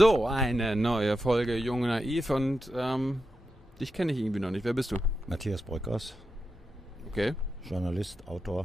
So, eine neue Folge Junge Naiv und ähm, dich kenne ich irgendwie noch nicht. Wer bist du? Matthias Bröckers, Okay. Journalist, Autor.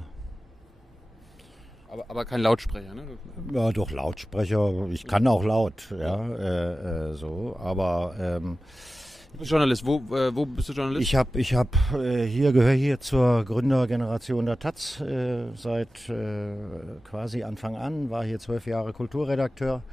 Aber, aber kein Lautsprecher, ne? Ja, doch Lautsprecher. Ich kann auch laut, ja, äh, äh, so. Aber ähm, Journalist. Wo, äh, wo bist du Journalist? ich habe, ich habe äh, hier gehöre hier zur Gründergeneration der Taz äh, seit äh, quasi Anfang an. War hier zwölf Jahre Kulturredakteur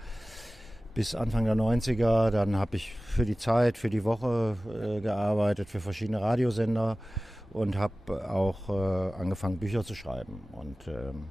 bis Anfang der 90er. Dann habe ich für die Zeit, für die Woche äh, gearbeitet, für verschiedene Radiosender und habe auch äh, angefangen Bücher zu schreiben und ähm,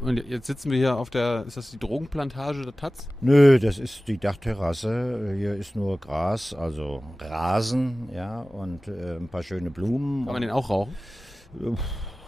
und jetzt sitzen wir hier auf der, ist das die Drogenplantage der Taz? Nö, das ist die Dachterrasse. Hier ist nur Gras, also Rasen, ja, und äh, ein paar schöne Blumen. Kann man den auch rauchen?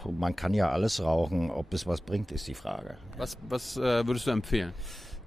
Man kann ja alles rauchen. Ob es was bringt, ist die Frage. Was, was äh, würdest du empfehlen?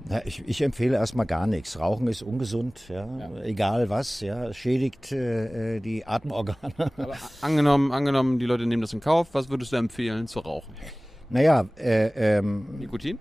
Ja, ich, ich empfehle erstmal gar nichts. Rauchen ist ungesund, ja, Ja. egal was, ja, schädigt äh, äh, die Atemorgane. Aber angenommen, angenommen, die Leute nehmen das in Kauf, was würdest du empfehlen zu rauchen? Naja, äh, ähm, Nikotin?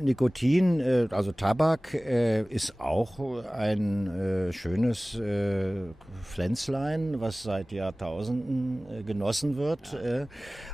Nikotin, äh, also Tabak, äh, ist auch ein äh, schönes äh, Pflänzlein, was seit Jahrtausenden äh, genossen wird, äh,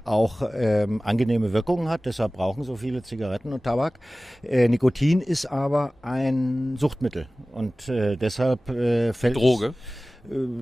auch ähm, angenehme Wirkungen hat. Deshalb brauchen so viele Zigaretten und Tabak. Äh, Nikotin ist aber ein Suchtmittel und äh, deshalb äh, fällt es- Droge? äh,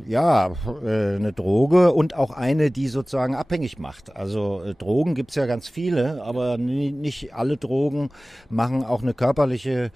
ja, äh, eine Droge und auch eine, die sozusagen abhängig macht. Also äh, Drogen gibt's ja ganz viele, aber ni- nicht alle Drogen machen auch eine körperliche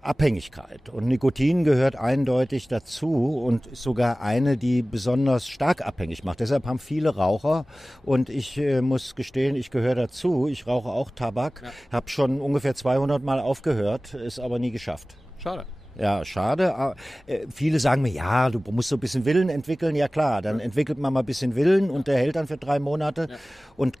Abhängigkeit. Und Nikotin gehört eindeutig dazu und ist sogar eine, die besonders stark abhängig macht. Deshalb haben viele Raucher und ich äh, muss gestehen, ich gehöre dazu. Ich rauche auch Tabak, Ja. habe schon ungefähr 200 Mal aufgehört, ist aber nie geschafft. Schade. Ja, schade. aber, äh, Viele sagen mir, ja, du musst so ein bisschen Willen entwickeln. Ja klar, dann entwickelt man mal ein bisschen Willen und der hält dann für drei Monate. Ja. Und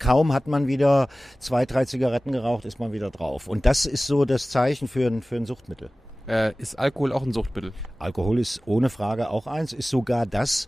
kaum hat man wieder zwei, drei Zigaretten geraucht, ist man wieder drauf. Und das ist so das Zeichen für ein, für ein Suchtmittel. Äh, ist Alkohol auch ein Suchtmittel? Alkohol ist ohne Frage auch eins, ist sogar das,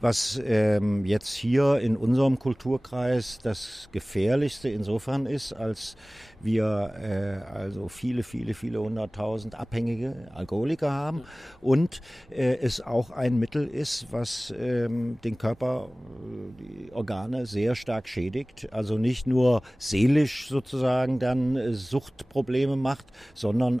was ähm, jetzt hier in unserem Kulturkreis das gefährlichste insofern ist, als wir äh, also viele, viele, viele hunderttausend abhängige Alkoholiker haben und äh, es auch ein Mittel ist, was ähm, den Körper, äh, die Organe sehr stark schädigt. Also nicht nur seelisch sozusagen dann äh, Suchtprobleme macht, sondern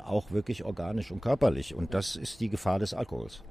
auch wirklich organisch und körperlich. Und das ist die Gefahr des Alkohols.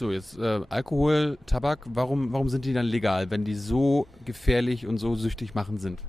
So, jetzt äh, Alkohol, Tabak, warum, warum sind die dann legal, wenn die so gefährlich und so süchtig machen sind?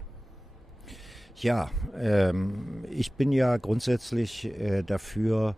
Ja, ähm, ich bin ja grundsätzlich äh, dafür,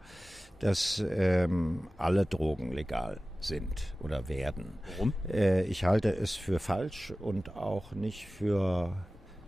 dass ähm, alle Drogen legal sind oder werden. Warum? Äh, ich halte es für falsch und auch nicht für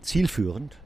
zielführend,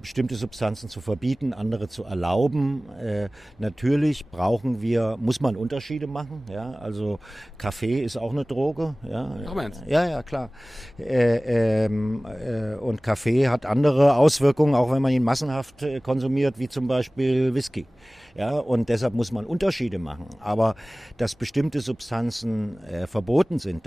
bestimmte Substanzen zu verbieten, andere zu erlauben. Äh, natürlich brauchen wir, muss man Unterschiede machen. Ja, also Kaffee ist auch eine Droge. Ja, Ach, meinst ja, ja, klar. Äh, ähm, äh, und Kaffee hat andere Auswirkungen, auch wenn man ihn massenhaft äh, konsumiert, wie zum Beispiel Whisky. Ja, und deshalb muss man Unterschiede machen. Aber dass bestimmte Substanzen äh, verboten sind,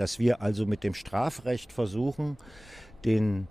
dass wir also mit dem Strafrecht versuchen, den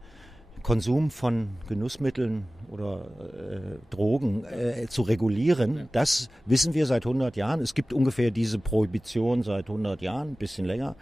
Konsum von Genussmitteln oder äh, Drogen äh, zu regulieren, das wissen wir seit 100 Jahren. Es gibt ungefähr diese Prohibition seit 100 Jahren, ein bisschen länger.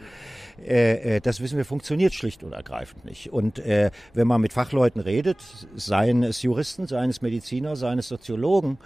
Äh, äh, das wissen wir, funktioniert schlicht und ergreifend nicht. Und äh, wenn man mit Fachleuten redet, seien es Juristen, seien es Mediziner, seien es Soziologen,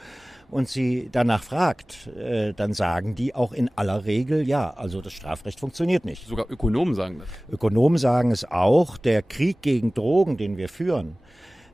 und sie danach fragt, äh, dann sagen die auch in aller Regel, ja, also das Strafrecht funktioniert nicht. Sogar Ökonomen sagen das. Ökonomen sagen es auch, der Krieg gegen Drogen, den wir führen,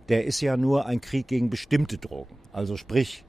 der ist ja nur ein Krieg gegen bestimmte Drogen. Also sprich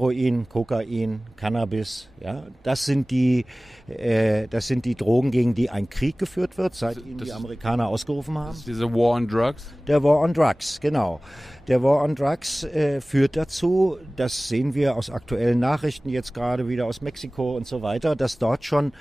Heroin, Kokain, Cannabis, ja, das sind die, äh, das sind die Drogen, gegen die ein Krieg geführt wird, seit Das- ihn die Amerikaner ausgerufen haben. Das ist diese War on Drugs. Der War on Drugs, genau. Der War on Drugs äh, führt dazu, das sehen wir aus aktuellen Nachrichten jetzt gerade wieder aus Mexiko und so weiter, dass dort schon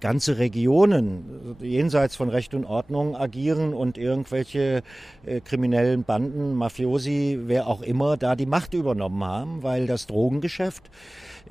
ganze Regionen jenseits von Recht und Ordnung agieren und irgendwelche äh, kriminellen Banden, Mafiosi, wer auch immer, da die Macht übernommen haben, weil das Drogengeschäft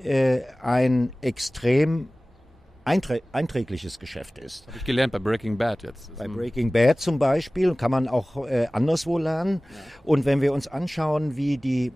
äh, ein extrem einträ einträgliches Geschäft ist. Habe ich gelernt bei Breaking Bad jetzt. Bei Breaking Bad zum Beispiel kann man auch äh, anderswo lernen. Und wenn wir uns anschauen, wie die,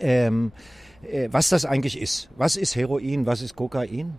ähm, äh, was das eigentlich ist. Was ist Heroin, was ist Kokain?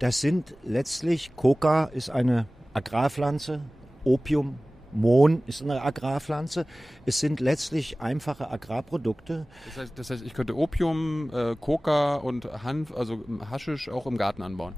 Das sind letztlich, Coca ist eine Agrarpflanze, Opium, Mohn ist eine Agrarpflanze. Es sind letztlich einfache Agrarprodukte. Das heißt, das heißt ich könnte Opium, äh, Coca und Hanf, also Haschisch auch im Garten anbauen.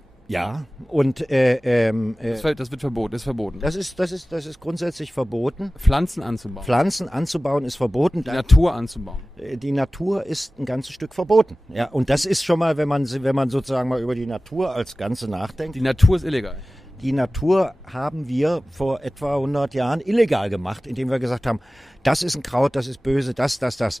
Ja, und äh, ähm, äh, Das, das wird verboten, ist verboten. das ist das ist das ist grundsätzlich verboten. Pflanzen anzubauen. Pflanzen anzubauen ist verboten. die Da- Natur anzubauen. äh, die Natur ist ein ganzes Stück verboten. Ja, und das ist schon mal, wenn man wenn man sozusagen mal über die Natur als Ganze nachdenkt. Die Natur ist illegal. Die Natur haben wir vor etwa 100 Jahren illegal gemacht, indem wir gesagt haben, das ist ein Kraut, das ist böse, das, das, das.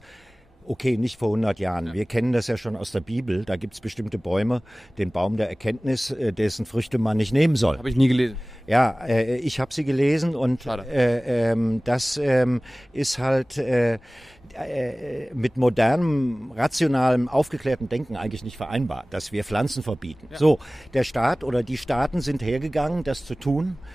Okay, nicht vor 100 Jahren. Wir kennen das ja schon aus der Bibel. Da gibt es bestimmte Bäume, den Baum der Erkenntnis, äh, dessen Früchte man nicht nehmen soll. Habe ich nie gelesen. Ja, äh, ich habe sie gelesen und äh, ähm, das ähm, ist halt äh, äh, mit modernem, rationalem, aufgeklärtem Denken eigentlich nicht vereinbar, dass wir Pflanzen verbieten. So, der Staat oder die Staaten sind hergegangen, das zu tun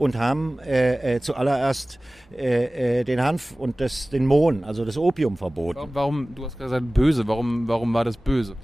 und haben äh, äh, zuallererst äh, äh, den Hanf und das, den Mohn, also das Opium verboten. Warum, warum, du hast gerade gesagt böse, warum, warum war das böse?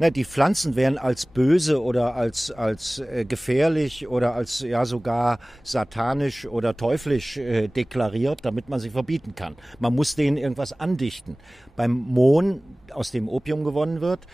Na, die Pflanzen werden als böse oder als, als äh, gefährlich oder als ja sogar satanisch oder teuflisch äh, deklariert, damit man sie verbieten kann. Man muss denen irgendwas andichten. Beim Mohn, aus dem Opium gewonnen wird,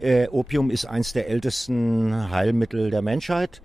äh, Opium ist eins der ältesten Heilmittel der Menschheit,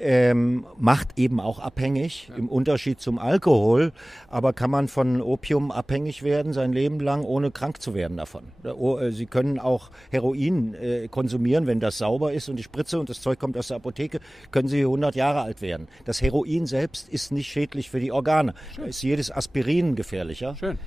ähm, macht eben auch abhängig, im Unterschied zum Alkohol. Aber kann man von Opium abhängig werden, sein Leben lang, ohne krank zu werden davon. O- äh, Sie können auch Heroin äh, konsumieren, wenn das sauber ist und die Spritze und das Zeug kommt aus der Apotheke, können Sie 100 Jahre alt werden. Das Heroin selbst ist nicht schädlich für die Organe. Da ist jedes Aspirin gefährlicher. Schön.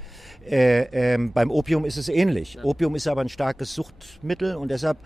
Äh, ähm, beim Opium ist es ähnlich. Opium ist aber ein starkes Suchtmittel und deshalb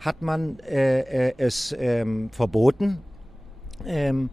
hat man äh, äh, es ähm, verboten. Ähm,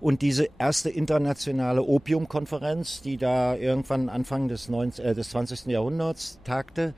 und diese erste internationale Opiumkonferenz, die da irgendwann Anfang des, 19, äh, des 20. Jahrhunderts tagte,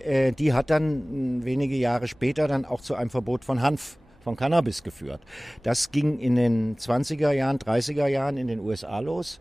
äh, die hat dann wenige Jahre später dann auch zu einem Verbot von Hanf, von Cannabis geführt. Das ging in den 20er Jahren, 30er Jahren in den USA los.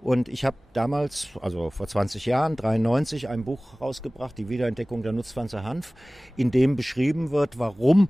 Und ich habe damals, also vor 20 Jahren, 93, ein Buch rausgebracht, die Wiederentdeckung der Nutzpflanze Hanf, in dem beschrieben wird, warum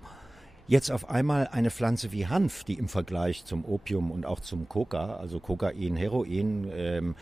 jetzt auf einmal eine Pflanze wie Hanf, die im Vergleich zum Opium und auch zum Coca, also Kokain, Heroin, ähm,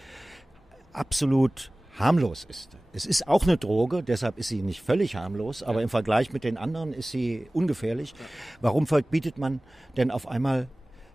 absolut harmlos ist. Es ist auch eine Droge, deshalb ist sie nicht völlig harmlos, aber im Vergleich mit den anderen ist sie ungefährlich. Warum verbietet man denn auf einmal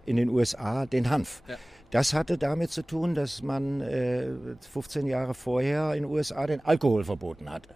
in den USA den Hanf? Ja. Das hatte damit zu tun, dass man äh, 15 Jahre vorher in den USA den Alkohol verboten hatte.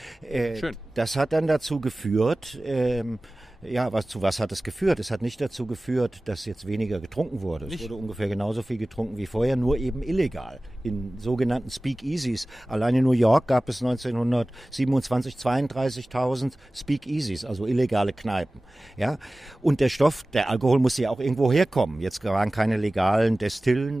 Äh, Schön. Das hat dann dazu geführt, ähm, ja, was, zu was hat es geführt? Es hat nicht dazu geführt, dass jetzt weniger getrunken wurde. Es Nicht? wurde ungefähr genauso viel getrunken wie vorher, nur eben illegal. In sogenannten Speakeasies. Allein in New York gab es 1927 32.000 Speakeasies, also illegale Kneipen. Ja? Und der Stoff, der Alkohol musste ja auch irgendwo herkommen. Jetzt waren keine legalen Destillen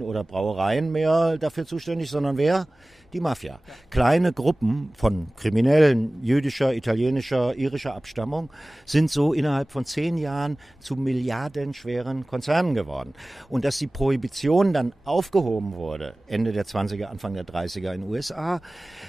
oder Brauereien mehr dafür zuständig, sondern wer? Die Mafia. Kleine Gruppen von Kriminellen jüdischer, italienischer, irischer Abstammung sind so innerhalb von zehn Jahren zu milliardenschweren Konzernen geworden. Und dass die Prohibition dann aufgehoben wurde, Ende der 20er, Anfang der 30er in den USA,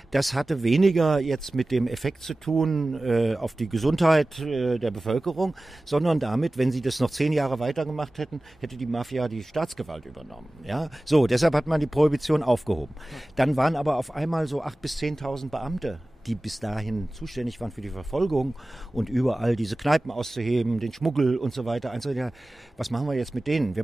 das hatte weniger jetzt mit dem Effekt zu tun äh, auf die Gesundheit äh, der Bevölkerung, sondern damit, wenn sie das noch zehn Jahre weitergemacht hätten, hätte die Mafia die Staatsgewalt übernommen. Ja, so, deshalb hat man die Prohibition aufgehoben. Dann waren aber auf einmal so acht bis 10.000 Beamte die bis dahin zuständig waren für die Verfolgung und überall diese Kneipen auszuheben, den Schmuggel und so weiter. Also, ja, was machen wir jetzt mit denen? Wir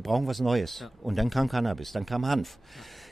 brauchen was Neues. Und dann kam Cannabis, dann kam Hanf.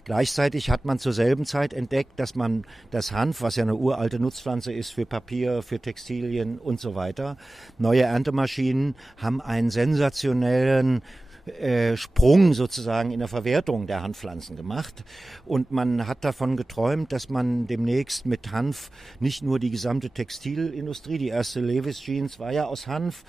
Gleichzeitig hat man zur selben Zeit entdeckt, dass man das Hanf, was ja eine uralte Nutzpflanze ist für Papier, für Textilien und so weiter, neue Erntemaschinen haben einen sensationellen äh, Sprung sozusagen in der Verwertung der Hanfpflanzen gemacht. Und man hat davon geträumt, dass man demnächst mit Hanf nicht nur die gesamte Textilindustrie, die erste Levis Jeans war ja aus Hanf,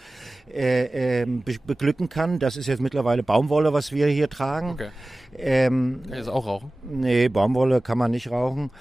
äh, be beglücken kann. Das ist jetzt mittlerweile Baumwolle, was wir hier tragen. Okay. Ähm, Kann ich das auch rauchen? Nee, Baumwolle kann man nicht rauchen.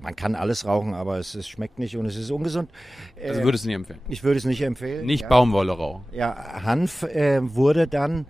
Man kann alles rauchen, aber es, es schmeckt nicht und es ist ungesund. Also Äh, würdest du nicht empfehlen. ich würde es nicht empfehlen. Nicht ja. Baumwolle rauchen. Ja, Hanf äh, wurde dann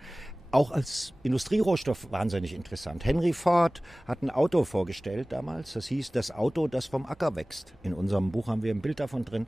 auch als Industrierohstoff wahnsinnig interessant. Henry Ford hat ein Auto vorgestellt damals. Das hieß das Auto, das vom Acker wächst. In unserem Buch haben wir ein Bild davon drin.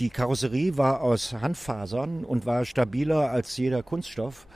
Die Karosserie war aus Hanffasern und war stabiler als jeder Kunststoff.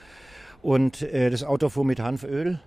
Und äh, das Auto fuhr mit Hanföl.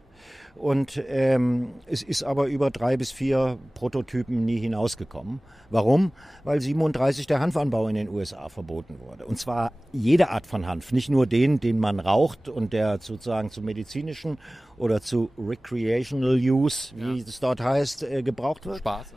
Und ähm, es ist aber über drei bis vier Prototypen nie hinausgekommen. Warum? Weil 37 der Hanfanbau in den USA verboten wurde. Und zwar jede Art von Hanf, nicht nur den, den man raucht und der sozusagen zum medizinischen oder zu recreational use, wie ja. es dort heißt, äh, gebraucht wird. Spaß.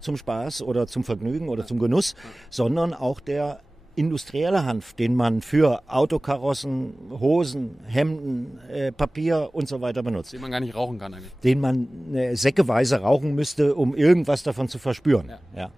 Zum Spaß oder zum Vergnügen oder ja. zum Genuss, ja. sondern auch der industrieller Hanf, den man für Autokarossen, Hosen, Hemden, äh, Papier und so weiter benutzt. Den man gar nicht rauchen kann eigentlich. Den man äh, säckeweise rauchen müsste, um irgendwas davon zu verspüren. Ja. ja.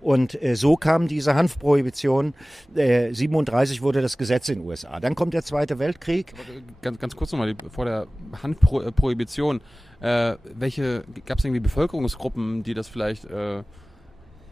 Und äh, so kam diese Hanfprohibition. Äh, 37 wurde das Gesetz in den USA. Dann kommt der Zweite Weltkrieg. Aber ganz, ganz kurz nochmal, vor der Hanfprohibition, äh, welche, gab es irgendwie Bevölkerungsgruppen, die das vielleicht äh,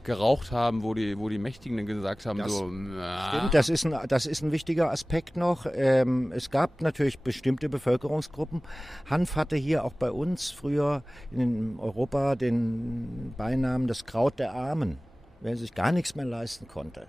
geraucht haben, wo die, wo die Mächtigen gesagt haben, das so. Stimmt, das ist ein, das ist ein wichtiger Aspekt noch. Ähm, es gab natürlich bestimmte Bevölkerungsgruppen. Hanf hatte hier auch bei uns früher in Europa den Beinamen das Kraut der Armen, wer sich gar nichts mehr leisten konnte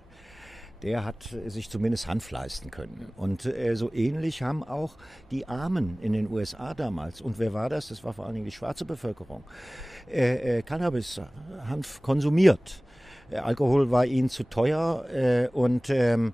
der hat sich zumindest Hanf leisten können. Und äh, so ähnlich haben auch die Armen in den USA damals, und wer war das? Das war vor allen Dingen die schwarze Bevölkerung, äh, äh, Cannabis, Hanf konsumiert. Äh, Alkohol war ihnen zu teuer äh, und ähm,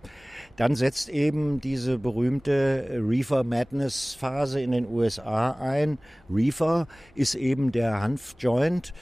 dann setzt eben diese berühmte Reefer Madness Phase in den USA ein. Reefer ist eben der Hanfjoint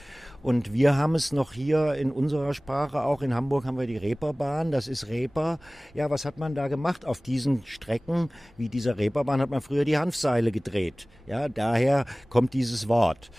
und wir haben es noch hier in unserer Sprache, auch in Hamburg haben wir die Reeperbahn, das ist Reeper. Ja, was hat man da gemacht? Auf diesen Strecken wie dieser Reeperbahn hat man früher die Hanfseile gedreht. Ja, daher kommt dieses Wort.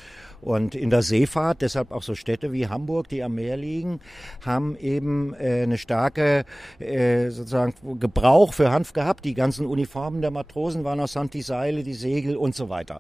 Und in der Seefahrt, deshalb auch so Städte wie Hamburg, die am Meer liegen, haben eben äh, eine starke äh, sozusagen Gebrauch für Hanf gehabt. Die ganzen Uniformen der Matrosen waren aus Sand, die Seile, die Segel und so weiter.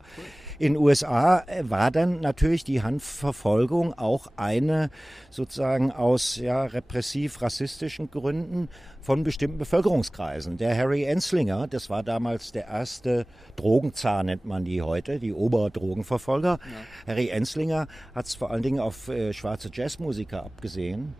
In den USA äh, war dann natürlich die Hanfverfolgung auch eine sozusagen aus ja, repressiv-rassistischen Gründen von bestimmten Bevölkerungskreisen. Der Harry Enslinger, das war damals der erste Drogenzar, nennt man die heute, die Oberdrogenverfolger. Ja. Harry Enslinger hat es vor allen Dingen auf äh, schwarze Jazzmusiker abgesehen.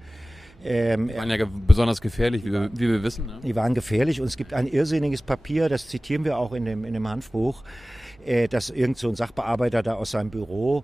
Ähm, die waren ja besonders gefährlich, wie wir, wie wir wissen. Ne? Die waren gefährlich und es gibt ein irrsinniges Papier, das zitieren wir auch in dem, in dem Handbuch, äh, das irgend so ein Sachbearbeiter da aus seinem Büro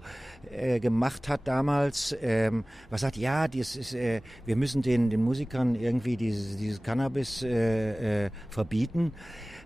äh, gemacht hat damals. Ähm, was sagt, ja, dies ist, äh, wir müssen den, den Musikern irgendwie dieses, dieses Cannabis äh, äh, verbieten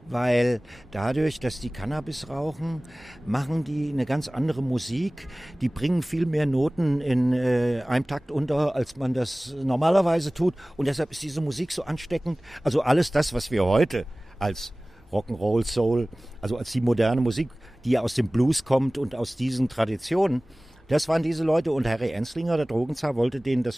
weil dadurch, dass die Cannabis rauchen, machen die eine ganz andere Musik. Die bringen viel mehr Noten in äh, einem Takt unter, als man das normalerweise tut. Und deshalb ist diese Musik so ansteckend. Also alles das, was wir heute als Rock'n'Roll, Soul, also als die moderne Musik, die ja aus dem Blues kommt und aus diesen Traditionen. Das waren diese Leute und Harry Enslinger, der Drogenzar, wollte denen das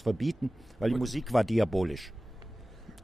verbieten, weil die Musik war diabolisch.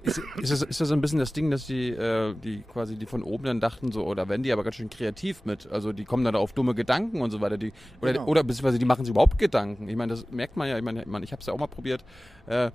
Ist, ist, das, ist das so ein bisschen das Ding, dass die, äh, die quasi die von oben dann dachten, so, oder wenn die aber ganz schön kreativ mit, also die kommen dann auf dumme Gedanken und so weiter, die, oder, genau. oder beziehungsweise die machen sich überhaupt Gedanken. Ich meine, das merkt man ja, ich meine, ich, mein, ich habe es ja auch mal probiert. Äh,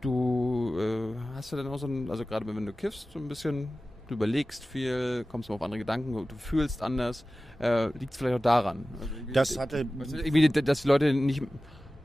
du äh, hast ja dann auch so ein, also gerade wenn du kiffst, so ein bisschen du überlegst viel, kommst mal auf andere Gedanken, du fühlst anders. Äh, Liegt es vielleicht auch daran? Also das hatte. Irgendwie, dass die Leute nicht.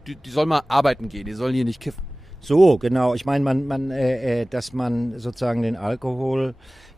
Die, die sollen mal arbeiten gehen, die sollen hier nicht kiffen. So, genau. Ich meine, man, man, äh, äh, dass man sozusagen den Alkohol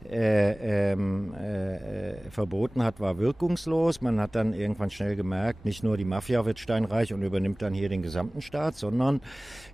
äh, ähm, äh, verboten hat, war wirkungslos. Man hat dann irgendwann schnell gemerkt, nicht nur die Mafia wird steinreich und übernimmt dann hier den gesamten Staat, sondern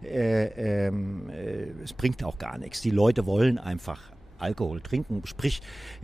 äh, ähm, äh, es bringt auch gar nichts. Die Leute wollen einfach Alkohol trinken. Sprich,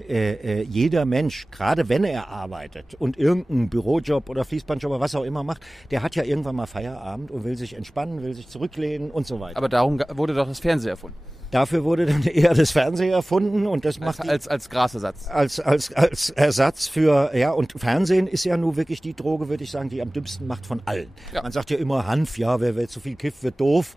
äh, äh, jeder Mensch, gerade wenn er arbeitet und irgendeinen Bürojob oder Fließbandjob oder was auch immer macht, der hat ja irgendwann mal Feierabend und will sich entspannen, will sich zurücklehnen und so weiter. Aber darum wurde doch das Fernsehen erfunden. Dafür wurde dann eher das Fernsehen erfunden und das macht als, als, als Grasersatz. Als, als, als Ersatz für, ja, und Fernsehen ist ja nur wirklich die Droge, würde ich sagen, die am dümmsten macht von allen. Ja. Man sagt ja immer Hanf, ja, wer, wer zu viel kifft, wird doof.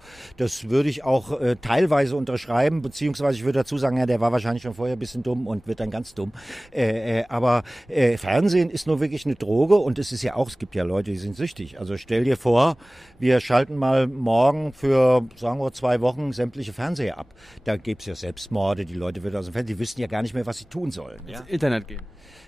Das würde ich auch äh, teilweise unterschreiben, beziehungsweise ich würde dazu sagen, ja, der war wahrscheinlich schon vorher ein bisschen dumm und wird dann ganz dumm. Äh, äh, aber äh, Fernsehen ist nur wirklich eine Droge und es ist ja auch, es gibt ja Leute, die sind süchtig. Also stell dir vor, wir schalten mal morgen für, sagen wir, zwei Wochen sämtliche Fernseher ab Da gibt es ja Selbstmorde, die Leute würden aus dem Fenster, die wissen ja gar nicht mehr, was sie tun sollen. Ja? Internet gehen.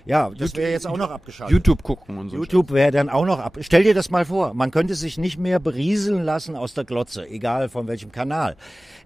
Ja, das wäre jetzt auch noch abgeschaltet. YouTube gucken und so. YouTube wäre dann auch noch ab. Stell dir das mal vor, man könnte sich nicht mehr berieseln lassen aus der Glotze, egal von welchem Kanal.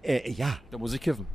Äh, ja. Da muss ich kiffen.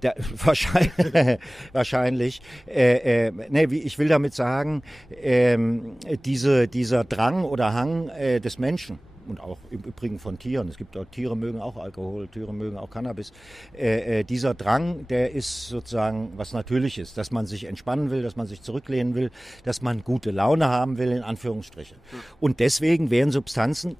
Da, wahrscheinlich. wahrscheinlich. Äh, äh, nee, wie, ich will damit sagen, ähm, diese, dieser Drang oder Hang äh, des Menschen und auch im Übrigen von Tieren. Es gibt auch Tiere mögen auch Alkohol, Tiere mögen auch Cannabis. Äh, äh, dieser Drang, der ist sozusagen was Natürliches, dass man sich entspannen will, dass man sich zurücklehnen will, dass man gute Laune haben will, in Anführungsstrichen. Und deswegen wären Substanzen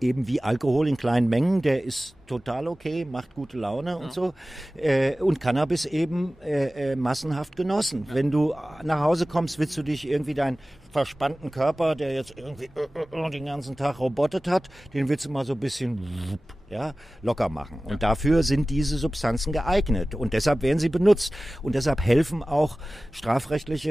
eben wie Alkohol in kleinen Mengen, der ist total okay, macht gute Laune und so. Äh, und Cannabis eben äh, äh, massenhaft genossen. Ja. Wenn du nach Hause kommst, willst du dich irgendwie deinen verspannten Körper, der jetzt irgendwie äh, äh, den ganzen Tag robotet hat, den willst du mal so ein bisschen ja, locker machen. Und ja. dafür sind diese Substanzen geeignet. Und deshalb werden sie benutzt. Und deshalb helfen auch strafrechtliche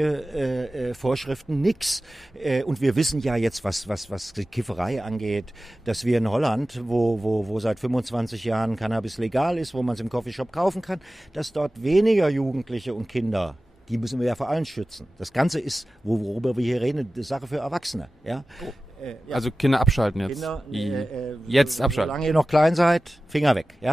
äh, äh, Vorschriften nix. Äh, und wir wissen ja jetzt, was, was, was die Kifferei angeht, dass wir in Holland, wo, wo, wo seit 25 Jahren Cannabis legal ist, wo man es im Coffeeshop kaufen kann, dass dort weniger Jugendliche und Kinder die müssen wir ja vor allem schützen. Das Ganze ist, worüber wir hier reden, eine Sache für Erwachsene. Ja? Oh. Äh, ja. Also Kinder abschalten jetzt. Kinder, äh, äh, jetzt abschalten. Solange ihr noch klein seid, Finger weg. Ja.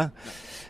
ja.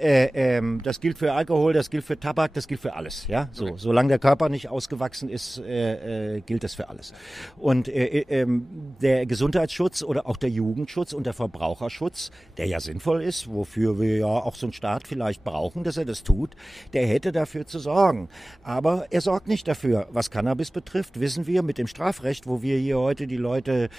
Äh, ähm, das gilt für Alkohol, das gilt für Tabak, das gilt für alles. Ja, so okay. solange der Körper nicht ausgewachsen ist, äh, äh, gilt das für alles. Und äh, äh, ähm, der Gesundheitsschutz oder auch der Jugendschutz und der Verbraucherschutz, der ja sinnvoll ist, wofür wir ja auch so einen Staat vielleicht brauchen, dass er das tut, der hätte dafür zu sorgen. Aber er sorgt nicht dafür. Was Cannabis betrifft, wissen wir mit dem Strafrecht, wo wir hier heute die Leute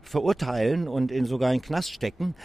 verurteilen und in sogar in den Knast stecken,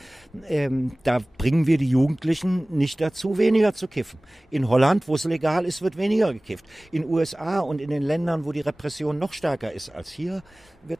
ähm, da bringen wir die Jugendlichen nicht dazu zu, weniger zu kiffen. In Holland, wo es legal ist, wird weniger gekifft. In USA und in den Ländern, wo die Repression noch stärker ist als hier, wird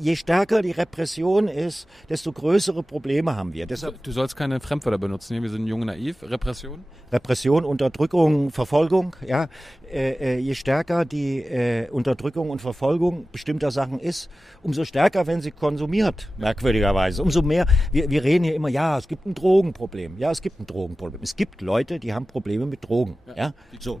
je stärker die Repression ist, desto größere Probleme haben wir. Deshalb du sollst keine Fremdwörter benutzen. wir sind jung naiv. Repression? Repression, Unterdrückung, Verfolgung. Ja, äh, äh, je stärker die äh, Unterdrückung und Verfolgung bestimmter Sachen ist, umso stärker, wenn sie konsumiert. Merkwürdigerweise, umso mehr. Wir, wir reden hier immer, ja, es gibt ein Drogenproblem. Ja, es gibt ein Drogenproblem. Es gibt Leute, die haben Probleme mit Drogen. Ja, ja? so.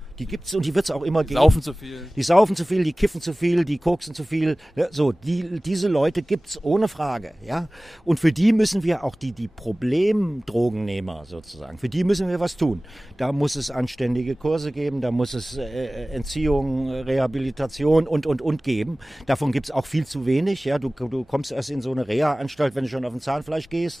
Die gibt's und die wird's auch immer die geben. Die saufen zu viel. Die saufen zu viel, die kiffen zu viel, die koksen zu viel. Ja, so, die, diese Leute gibt's ohne Frage, ja. Und für die müssen wir auch die, die Problemdrogennehmer sozusagen, für die müssen wir was tun. Da muss es anständige Kurse geben, da muss es äh, äh Entziehung, Rehabilitation und, und, und geben. Davon gibt's auch viel zu wenig, ja. Du, du kommst erst in so eine Reha-Anstalt, wenn du schon auf ein Zahnfleisch gehst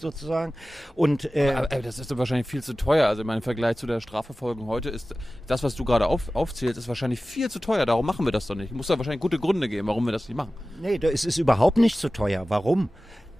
sozusagen. Und, äh, aber, aber das ist wahrscheinlich viel zu teuer. Also im Vergleich zu der Strafverfolgung heute ist das, was du gerade gerade auf, aufzählst, ist wahrscheinlich viel zu teuer. Darum machen wir das doch nicht. Muss da wahrscheinlich gute Gründe geben, warum wir das nicht machen. Nee, es ist überhaupt nicht zu teuer. Warum?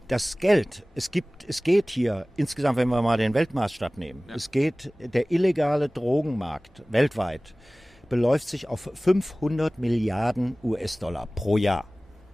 Das Geld, es gibt, es geht hier insgesamt, wenn wir mal den Weltmaßstab nehmen, ja. es geht, der illegale Drogenmarkt weltweit beläuft sich auf 500 Milliarden US-Dollar pro Jahr.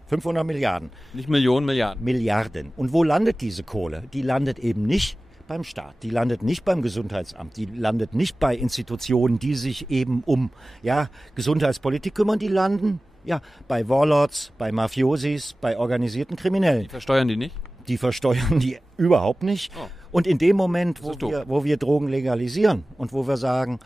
500 Milliarden. Nicht Millionen, Milliarden. Milliarden. Und wo landet diese Kohle? Die landet eben nicht beim Staat, die landet nicht beim Gesundheitsamt, die landet nicht bei Institutionen, die sich eben um ja, Gesundheitspolitik kümmern, die landen ja, bei Warlords, bei Mafiosis, bei organisierten Kriminellen. Die versteuern die nicht? Die versteuern die überhaupt nicht. Oh. Und in dem Moment, wo wir, wo wir Drogen legalisieren und wo wir sagen,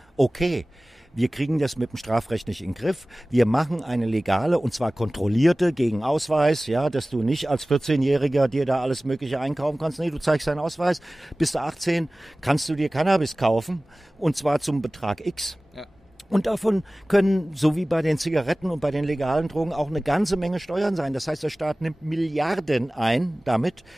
okay, wir kriegen das mit dem Strafrecht nicht in den Griff. Wir machen eine legale und zwar kontrollierte gegen Ausweis, ja, dass du nicht als 14-Jähriger dir da alles Mögliche einkaufen kannst. Nee, du zeigst deinen Ausweis, bist du 18, kannst du dir Cannabis kaufen und zwar zum Betrag X. Ja. Und davon können, so wie bei den Zigaretten und bei den legalen Drogen, auch eine ganze Menge Steuern sein. Das heißt, der Staat nimmt Milliarden ein damit.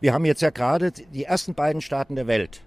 Wir haben jetzt ja gerade die ersten beiden Staaten der Welt,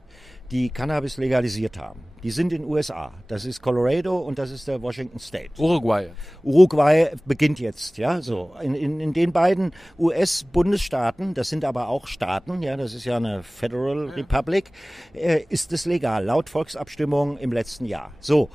die Cannabis legalisiert haben. Die sind in den USA. Das ist Colorado und das ist der Washington State. Uruguay. Uruguay beginnt jetzt, ja, so. In, in, in den beiden US-Bundesstaaten, das sind aber auch Staaten, ja, das ist ja eine Federal Republic, äh, ist es legal, laut Volksabstimmung im letzten Jahr. So.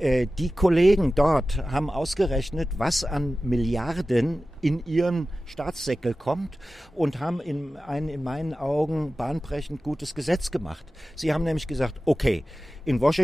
Äh, die Kollegen dort haben ausgerechnet, was an Milliarden in ihren Staatssäckel kommt und haben in ein in meinen Augen bahnbrechend gutes Gesetz gemacht. Sie haben nämlich gesagt, okay, in Washington,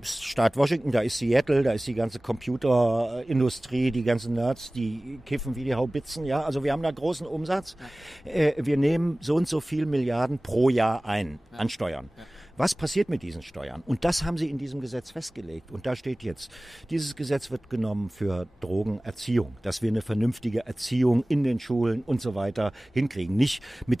Staat Washington, da ist Seattle, da ist die ganze Computerindustrie, die ganzen Nerds, die kiffen wie die Haubitzen. Ja, also wir haben da großen Umsatz. Äh, wir nehmen so und so viel Milliarden pro Jahr ein an Steuern. Was passiert mit diesen Steuern? Und das haben sie in diesem Gesetz festgelegt. Und da steht jetzt, dieses Gesetz wird genommen für Drogenerziehung, dass wir eine vernünftige Erziehung in den Schulen und so weiter hinkriegen. Nicht mit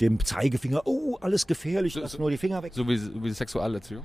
dem Zeigefinger, oh, alles gefährlich, lass nur die Finger weg. So wie, wie Sexualerziehung?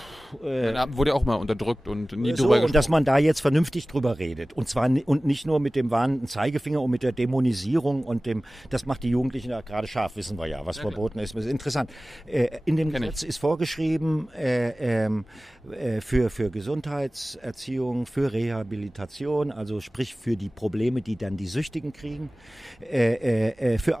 Äh, wurde ja auch mal unterdrückt und nie so, drüber gesprochen. Und dass man da jetzt vernünftig drüber redet. Und zwar und nicht nur mit dem warnenden Zeigefinger und mit der Dämonisierung und dem, das macht die Jugendlichen ja gerade scharf, wissen wir ja, was ja, verboten ist. Das ist interessant. Äh, in dem Kenn Gesetz ich. ist vorgeschrieben, äh, ähm, äh, für, für Gesundheitserziehung, für Rehabilitation, also sprich für die Probleme, die dann die Süchtigen kriegen, für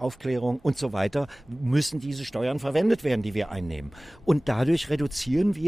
Aufklärung und so weiter, müssen diese Steuern verwendet werden, die wir einnehmen. Und dadurch reduzieren wir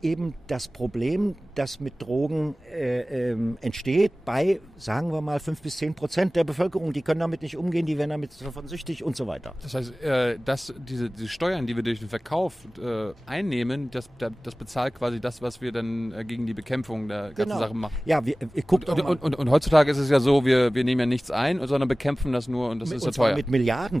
eben das Problem, das mit Drogen äh, ähm, entsteht, bei, sagen wir mal, fünf bis zehn Prozent der Bevölkerung. Die können damit nicht umgehen, die werden damit davon süchtig und so weiter. Das heißt, äh, dass diese, diese Steuern, die wir durch den Verkauf äh, einnehmen, das, das bezahlt quasi das, was wir dann äh, gegen die Bekämpfung der ganzen genau. Sachen machen. Ja, wir, wir guckt und, und, und, und, heutzutage ist es ja so, wir, wir nehmen ja nichts ein, sondern bekämpfen das nur und das ist ja teuer. mit Milliarden,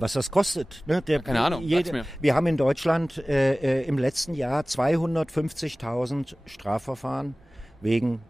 was das kostet. Ne? Der, Keine Ahnung, jede, Wir haben in Deutschland äh, äh, im letzten Jahr 250.000 Strafverfahren wegen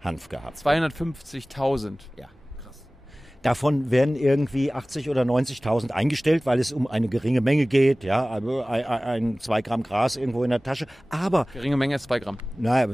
Hanf gehabt. 250.000? Ja. Davon werden irgendwie 80 oder 90.000 eingestellt, weil es um eine geringe Menge geht. Ja, also ein, ein, zwei Gramm Gras irgendwo in der Tasche. Aber geringe Menge ist zwei Gramm. Naja,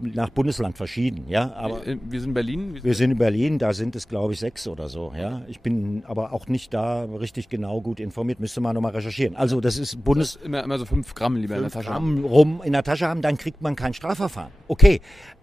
nach Bundesland verschieden. Ja, aber äh, wir sind in Berlin. Wir sind in Berlin. Da sind es glaube ich sechs oder so. Ja, ich bin aber auch nicht da richtig genau gut informiert. Müsste man nochmal recherchieren. Also das ist Bundes. Das ist immer, immer so fünf Gramm lieber in der Tasche. Gramm rum in der Tasche haben, dann kriegt man kein Strafverfahren. Okay,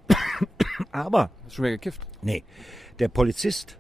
aber. Hast du schon wieder gekifft? Nee, der Polizist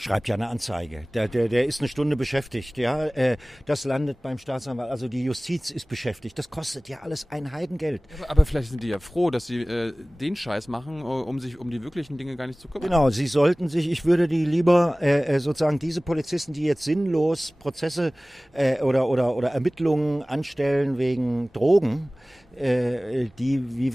schreibt ja eine Anzeige. Der, der, der ist eine Stunde beschäftigt. Ja, äh, das landet beim Staatsanwalt. Also die Justiz ist beschäftigt. Das kostet ja alles ein Heidengeld. Aber, aber vielleicht sind die ja froh, dass sie äh, den Scheiß machen, um sich um die wirklichen Dinge gar nicht zu kümmern. Genau, sie sollten sich. Ich würde die lieber äh, äh sozusagen diese Polizisten, die jetzt sinnlos Prozesse äh, oder oder oder Ermittlungen anstellen wegen Drogen die, wie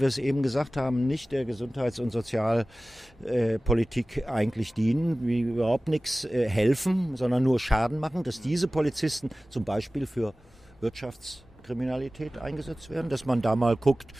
wir es eben gesagt haben, nicht der Gesundheits- und Sozialpolitik eigentlich dienen, wie überhaupt nichts äh, helfen, sondern nur Schaden machen, dass diese Polizisten zum Beispiel für Wirtschafts- Kriminalität eingesetzt werden, dass man da mal guckt,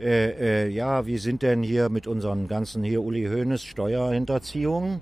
äh, äh, ja, wie sind denn hier mit unseren ganzen hier Uli Hoeneß Steuerhinterziehungen?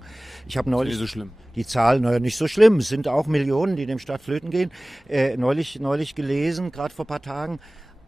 Ich habe neulich so schlimm. die Zahlen, naja, nicht so schlimm, es sind auch Millionen, die dem Staat flöten gehen. Äh, neulich, neulich gelesen, gerade vor ein paar Tagen,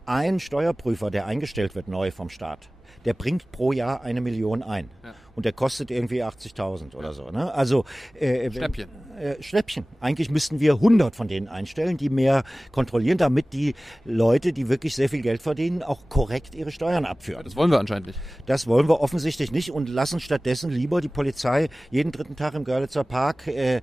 ein Steuerprüfer, der eingestellt wird neu vom Staat, der bringt pro Jahr eine Million ein. Ja. Und der kostet irgendwie 80.000 oder so. Ne? Also äh, Schnäppchen. Äh, Schnäppchen. Eigentlich müssten wir 100 von denen einstellen, die mehr kontrollieren, damit die Leute, die wirklich sehr viel Geld verdienen, auch korrekt ihre Steuern abführen. Ja, das wollen wir anscheinend nicht. Das wollen wir offensichtlich nicht und lassen stattdessen lieber die Polizei jeden dritten Tag im Görlitzer Park äh,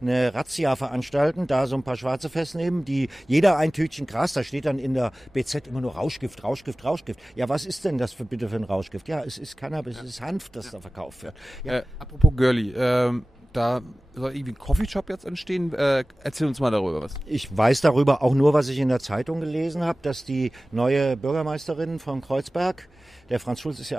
eine Razzia veranstalten, da so ein paar Schwarze festnehmen, die jeder ein Tütchen Gras, da steht dann in der BZ immer nur Rauschgift, Rauschgift, Rauschgift. Ja, was ist denn das für bitte für ein Rauschgift? Ja, es ist Cannabis, ja. es ist Hanf, das da verkauft wird. Ja. Äh, apropos Girlie, ähm, da soll irgendwie ein Coffeeshop jetzt entstehen. Äh, erzähl uns mal darüber was. Ich weiß darüber auch nur, was ich in der Zeitung gelesen habe, dass die neue Bürgermeisterin von Kreuzberg der Franz Schulz ist ja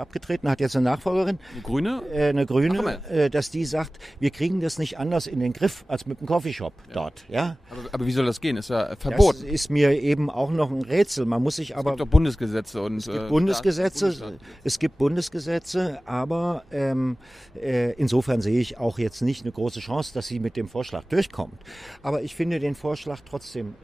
abgetreten, hat jetzt eine Nachfolgerin. Eine Grüne? Äh, eine Grüne, äh, dass die sagt, wir kriegen das nicht anders in den Griff als mit dem Coffeeshop ja. dort. Ja? Aber, aber, wie soll das gehen? Ist ja verboten. Das ist mir eben auch noch ein Rätsel. Man muss sich aber. Es gibt doch Bundesgesetze und. Es gibt äh, Bundesgesetze. Es gibt Bundesgesetze, aber ähm, äh, insofern sehe ich auch jetzt nicht eine große Chance, dass sie mit dem Vorschlag durchkommt. Aber ich finde den Vorschlag trotzdem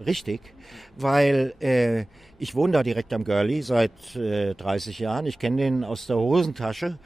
richtig, weil äh, ich wohne da direkt am Girlie seit äh, 30 Jahren. Ich kenne den aus der Hosentasche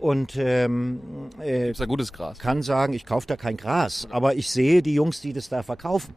und ähm, äh, ist gutes Gras. kann sagen, ich kaufe da kein Gras, aber ich sehe die Jungs, die das da verkaufen.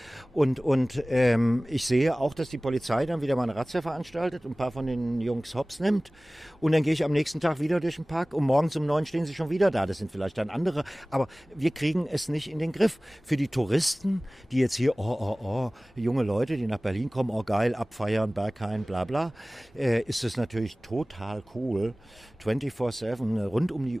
Und, und ähm, ich sehe auch, dass die Polizei dann wieder mal eine Razzia veranstaltet und ein paar von den Jungs hops nimmt. Und dann gehe ich am nächsten Tag wieder durch den Park und morgens um neun stehen sie schon wieder da. Das sind vielleicht dann andere. Aber wir kriegen es nicht in den Griff. Für die Touristen, die jetzt hier, oh, oh, oh, junge Leute, die nach Berlin kommen, oh geil, abfeiern, Berghain, bla bla, äh, ist es natürlich total cool, 24-7 rund um die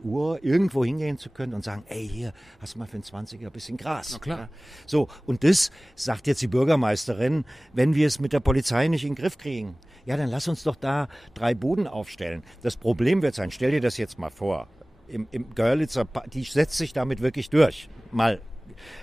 Uhr irgendwo hingehen zu können und sagen, ey, hier, hast du mal für einen 20er ein bisschen Gras. Na klar. So, und das sagt jetzt die Bürgermeisterin, wenn wir es mit der Polizei nicht in den Griff kriegen, ja, dann lass uns doch da drei Buden aufstellen. Das Problem wird sein, stell dir das jetzt mal vor, im, im Görlitzer, die setzt sich damit wirklich durch. Mal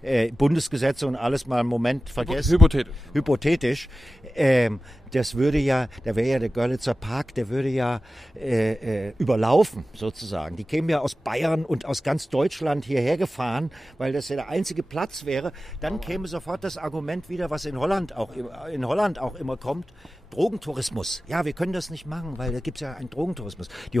äh, Bundesgesetze und alles mal einen Moment vergessen. Hypothetisch. Hypothetisch. Ähm, das würde ja, da wäre ja der Görlitzer Park, der würde ja äh, äh, überlaufen sozusagen. Die kämen ja aus Bayern und aus ganz Deutschland hierher gefahren, weil das ja der einzige Platz wäre. Dann käme sofort das Argument wieder, was in Holland auch, in Holland auch immer kommt. Drogentourismus. Ja, wir können das nicht machen, weil da gibt es ja einen Drogentourismus. Die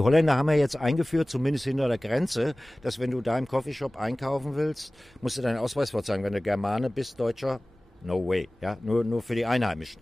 Holländer haben ja jetzt eingeführt, zumindest hinter der Grenze, dass wenn du da im Coffeeshop einkaufen willst, musst du deinen Ausweis vorzeigen. Wenn du Germane bist, Deutscher, no way. Ja, nur, nur für die Einheimischen.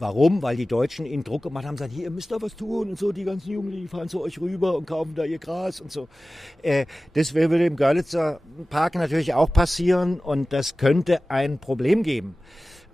Warum? Weil die Deutschen ihnen Druck gemacht haben, sagen, hier, ihr müsst da was tun und so, die ganzen Jugendlichen fahren zu euch rüber und kaufen da ihr Gras und so. Äh, das würde im Görlitzer Park natürlich auch passieren und das könnte ein Problem geben.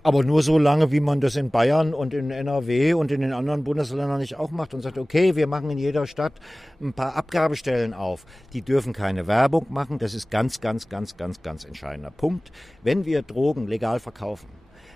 Aber nur so lange, wie man das in Bayern und in NRW und in den anderen Bundesländern nicht auch macht und sagt, okay, wir machen in jeder Stadt ein paar Abgabestellen auf. Die dürfen keine Werbung machen. Das ist ganz, ganz, ganz, ganz, ganz entscheidender Punkt. Wenn wir Drogen legal verkaufen,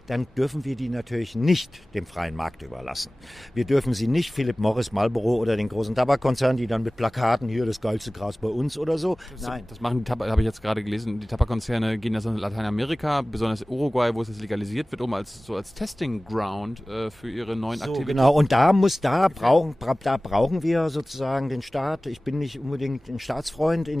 dann dürfen wir die natürlich nicht dem freien Markt überlassen. Wir dürfen sie nicht Philip Morris, Marlboro oder den großen Tabakkonzernen, die dann mit Plakaten hier das geilste Gras bei uns oder so. Das, Nein. Das machen die Tabak, habe ich jetzt gerade gelesen, die Tabakkonzerne gehen das in Lateinamerika, besonders Uruguay, wo es jetzt legalisiert wird, um als so als Testing Ground äh, für ihre neuen so, Aktivitäten. Genau, und da muss da brauchen da brauchen wir sozusagen den Staat. Ich bin nicht unbedingt ein Staatsfreund in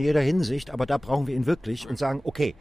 jeder Hinsicht, aber da brauchen wir ihn wirklich und sagen, okay,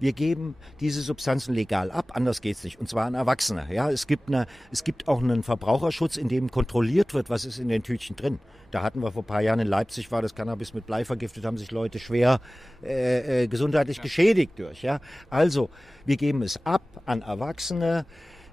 wir geben diese Substanzen legal ab, anders geht es nicht. Und zwar an Erwachsene. Ja, es gibt eine, es gibt auch einen Verbraucherschutz, in dem kontrolliert wird, was ist in den Tütchen drin. Da hatten wir vor ein paar Jahren in Leipzig war das Cannabis mit Blei vergiftet, haben sich Leute schwer äh, äh, gesundheitlich ja. geschädigt durch. Ja, also wir geben es ab an Erwachsene.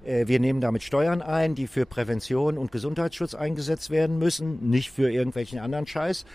Äh, wir nehmen damit Steuern ein, die für Prävention und Gesundheitsschutz eingesetzt werden müssen, nicht für irgendwelchen anderen Scheiß.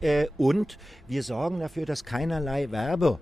Äh, und wir sorgen dafür, dass keinerlei Werbe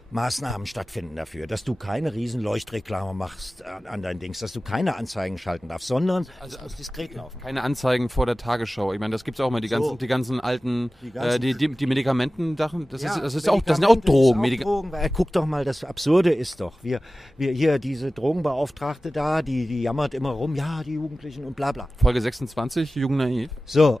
Maßnahmen stattfinden dafür, dass du keine riesen Leuchtreklame machst an dein Dings, dass du keine Anzeigen schalten darfst, sondern also, also diskret laufen. Keine Anzeigen vor der Tagesschau. Ich meine, das gibt es auch mal, die ganzen, so. die ganzen alten, die, ganzen, äh, die, die, die Medikamenten-Dachen, das, ja, ist, das ist auch, das sind auch Drogen. Auch Drogen weil, guck doch mal, das Absurde ist doch, wir, wir hier, diese Drogenbeauftragte da, die, die jammert immer rum, ja, die Jugendlichen und bla bla. Folge 26, Jugend naiv. So,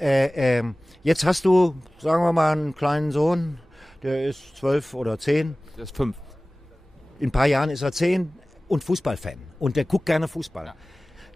äh, äh, jetzt hast du, sagen wir mal, einen kleinen Sohn, der ist zwölf oder zehn. Der ist fünf. In ein paar Jahren ist er zehn und Fußballfan. Und der guckt gerne Fußball. Ja.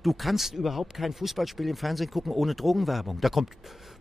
Du kannst überhaupt kein Fußballspiel im Fernsehen gucken ohne Drogenwerbung. Da kommt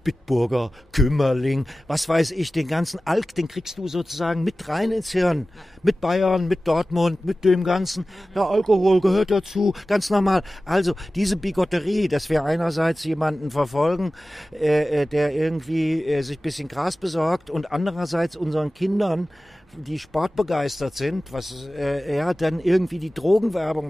Bitburger, Kümmerling, was weiß ich, den ganzen Alk, den kriegst du sozusagen mit rein ins Hirn. Mit Bayern, mit Dortmund, mit dem Ganzen. Der Alkohol gehört dazu, ganz normal. Also diese Bigotterie, dass wir einerseits jemanden verfolgen, äh, äh der irgendwie äh, sich bisschen Gras besorgt und andererseits unseren Kindern die sportbegeistert sind, was äh, ja dann irgendwie die Drogenwerbung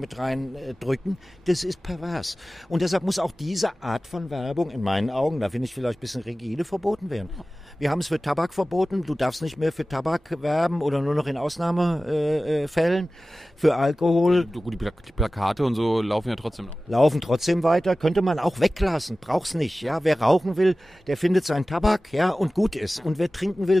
mit reindrücken, äh, das ist pervers. Und deshalb muss auch diese Art von Werbung in meinen Augen, da finde ich vielleicht ein bisschen rigide, verboten werden. Wir haben es für Tabak verboten. Du darfst nicht mehr für Tabak werben oder nur noch in Ausnahmefällen. Äh, für Alkohol. Die, Plakate und so laufen ja trotzdem noch. Laufen trotzdem weiter. Könnte man auch weglassen. Braucht's nicht. Ja, wer rauchen will, der findet seinen Tabak, ja, und gut ist. Und wer trinken will,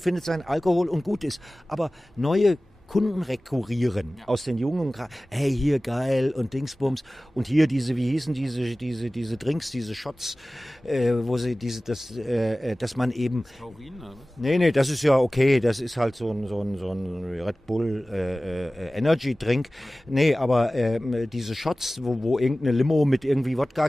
findet seinen Alkohol und gut ist. Aber neue Kunden rekurrieren aus den jungen, hey, hier geil und Dingsbums und hier diese, wie hießen diese, diese, diese Drinks, diese Shots, äh, wo sie diese, das, äh, äh dass man eben. Taurin, oder was? Nee, nee, das ist ja okay, das ist halt so ein, so ein, so ein Red Bull äh, äh Energy Drink. Nee, aber äh, diese Shots, wo, wo irgendeine Limo mit irgendwie Wodka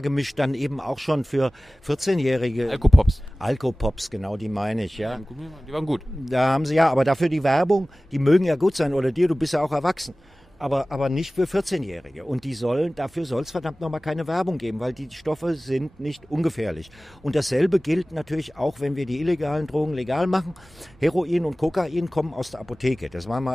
gemischt, dann eben auch schon für 14-Jährige. Alkopops. Alkopops, genau, die meine ich, ja. Die waren gut. Da haben sie ja, aber dafür die Werbung, die mögen ja gut sein sein oder dir, du bist ja auch erwachsen. Aber, aber nicht für 14-Jährige. Und die sollen, dafür soll es verdammt nochmal keine Werbung geben, weil die Stoffe sind nicht ungefährlich. Und dasselbe gilt natürlich auch, wenn wir die illegalen Drogen legal machen. Heroin und Kokain kommen aus der Apotheke. Das waren mal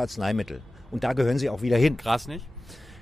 Arzneimittel. Und da gehören sie auch wieder hin. Krass nicht?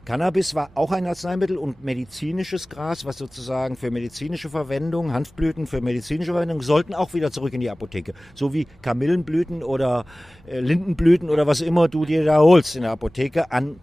Cannabis war auch ein Arzneimittel und medizinisches Gras, was sozusagen für medizinische Verwendung, Hanfblüten für medizinische Verwendung, sollten auch wieder zurück in die Apotheke. So wie Kamillenblüten oder äh, Lindenblüten oder was immer du dir da holst in der Apotheke an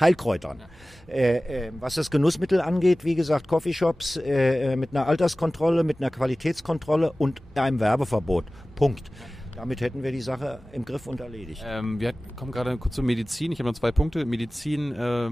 Heilkräutern. Äh, äh, was das Genussmittel angeht, wie gesagt, Coffeeshops äh, äh, mit einer Alterskontrolle, mit einer Qualitätskontrolle und einem Werbeverbot. Punkt. Damit hätten wir die Sache im Griff und erledigt. Ähm, wir kommen gerade kurz zur Medizin. Ich habe noch zwei Punkte. Medizin, äh,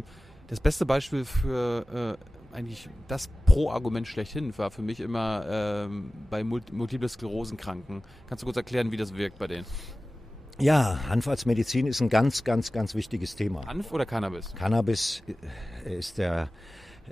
das beste Beispiel für äh, eigentlich das Pro-Argument schlechthin war für mich immer äh, bei Multiple Sklerosenkranken. Kannst du kurz erklären, wie das wirkt bei denen? Ja, Hanf als Medizin ist ein ganz, ganz, ganz wichtiges Thema. Hanf oder Cannabis? Cannabis ist der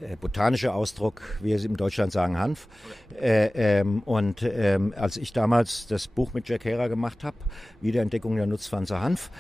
äh, botanischer Ausdruck, wie wir es in Deutschland sagen, Hanf. Okay. Äh, ähm, und ähm, als ich damals das Buch mit Jack Herer gemacht habe, Wiederentdeckung der Nutzpflanze Hanf,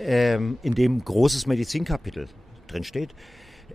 ähm, in dem großes Medizinkapitel drin steht,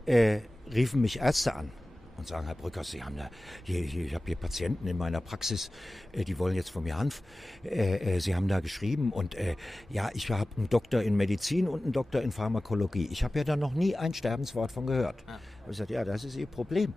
äh, riefen mich Ärzte an und sagen, Herr Brückers, Sie haben da, hier, hier, ich habe hier Patienten in meiner Praxis, äh, die wollen jetzt von mir Hanf. Äh, äh, Sie haben da geschrieben und äh, ja, ich habe einen Doktor in Medizin und einen Doktor in Pharmakologie. Ich habe ja da noch nie ein Sterbenswort von gehört. Ja. Ich gesagt, ja, das ist Ihr Problem.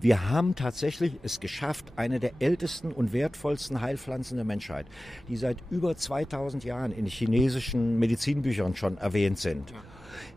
Wir haben tatsächlich es geschafft, eine der ältesten und wertvollsten Heilpflanzen der Menschheit, die seit über 2000 Jahren in chinesischen Medizinbüchern schon erwähnt sind. Ja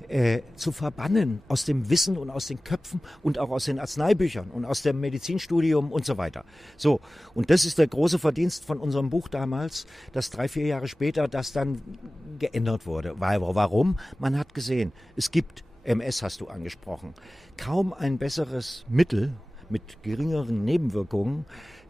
äh, zu verbannen aus dem Wissen und aus den Köpfen und auch aus den Arzneibüchern und aus dem Medizinstudium und so weiter. So, und das ist der große Verdienst von unserem Buch damals, dass drei, vier Jahre später das dann geändert wurde. Weil, warum? Man hat gesehen, es gibt, MS hast du angesprochen, kaum ein besseres Mittel mit geringeren Nebenwirkungen,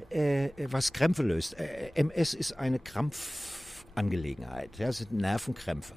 äh, was Krämpfe löst. Äh, MS ist eine Krampfangelegenheit, ja, es sind Nervenkrämpfe.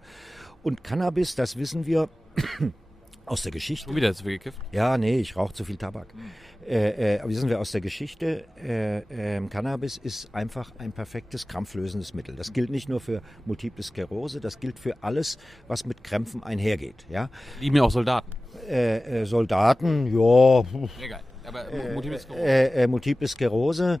Und Cannabis, das wissen wir aus der Geschichte. Und wieder zu viel gekifft? Ja, nee, ich rauche zu viel Tabak. Mhm. Äh, äh, wissen wir aus der Geschichte, äh, äh, Cannabis ist einfach ein perfektes krampflösendes Mittel. Das gilt nicht nur für Multiple Sklerose, das gilt für alles, was mit Krämpfen einhergeht. Ja? Lieben ja auch Soldaten. Äh, äh, Soldaten, ja. Egal. Aber Multiple Sklerose. Äh, äh, Multiple Sklerose,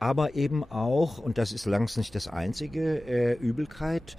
aber eben auch, und das ist langs nicht das einzige, äh, Übelkeit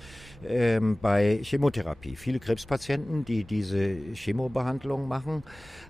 ähm, bei Chemotherapie. Viele Krebspatienten, die diese Chemobehandlung machen,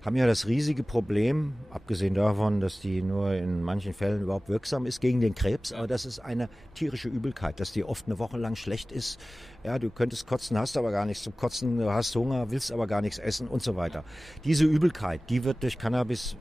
haben ja das riesige Problem, abgesehen davon, dass die nur in manchen Fällen überhaupt wirksam ist gegen den Krebs, aber das ist eine tierische Übelkeit, dass die oft eine Woche lang schlecht ist. Ja, du könntest kotzen, hast aber gar nichts zum Kotzen, du hast Hunger, willst aber gar nichts essen und so weiter. Diese Übelkeit, die wird durch Cannabis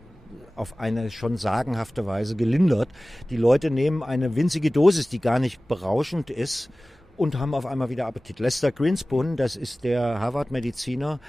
auf eine schon sagenhafte Weise gelindert. Die Leute nehmen eine winzige Dosis, die gar nicht berauschend ist und haben auf einmal wieder Appetit. Lester Greenspoon, das ist der Harvard-Mediziner,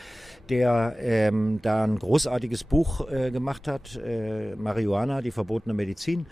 der ähm, da ein großartiges Buch äh, gemacht hat, äh, Marihuana, die verbotene Medizin,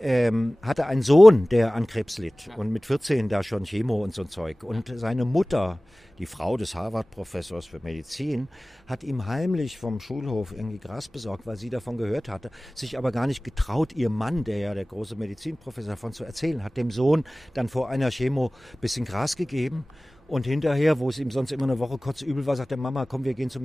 ähm, hatte einen Sohn, der an Krebs litt und mit 14 da schon Chemo und so ein Zeug. Und seine Mutter, die Frau des Harvard-Professors für Medizin, hat ihm heimlich vom Schulhof irgendwie Gras besorgt, weil sie davon gehört hatte, sich aber gar nicht getraut, ihr Mann, der ja der große Medizinprofessor davon zu erzählen, hat dem Sohn dann vor einer Chemo bisschen Gras gegeben und hinterher, wo es ihm sonst immer eine Woche kotzübel war, sagt der Mama, komm, wir gehen zum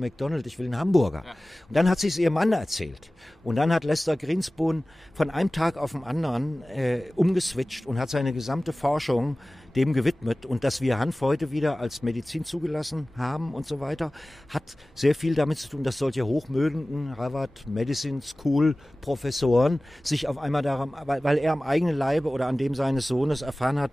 McDonald's, ich will einen Hamburger. Ja. Und dann hat sie es ihrem Mann erzählt. Und dann hat Lester Greenspoon von einem Tag auf den anderen äh, umgeswitcht und hat seine gesamte Forschung dem gewidmet. Und dass wir Hanf heute wieder als Medizin zugelassen haben und so weiter, hat sehr viel damit zu tun, dass solche hochmögenden Harvard Medicine School Professoren sich auf einmal daran, weil, weil er am eigenen Leibe oder an dem seines Sohnes erfahren hat,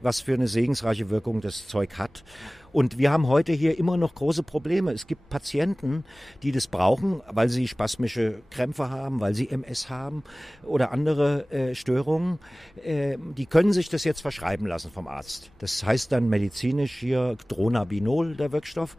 was für eine segensreiche Wirkung das Zeug hat. Und wir haben heute hier immer noch große Probleme. Es gibt Patienten, die das brauchen, weil sie spasmische Krämpfe haben, weil sie MS haben oder andere äh, Störungen. Äh, die können sich das jetzt verschreiben lassen vom Arzt. Das heißt dann medizinisch hier Dronabinol, der Wirkstoff.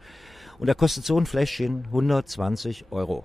Und da kostet so ein Fläschchen 120 Euro.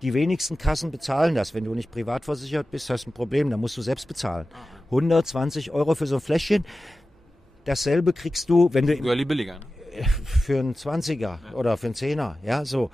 Die wenigsten Kassen bezahlen das. Wenn du nicht privat versichert bist, hast du ein Problem, dann musst du selbst bezahlen. 120 Euro für so ein Fläschchen. Dasselbe kriegst du, wenn du... Girlie billiger. Ne? Für einen 20er oder für einen 10er, ja, so.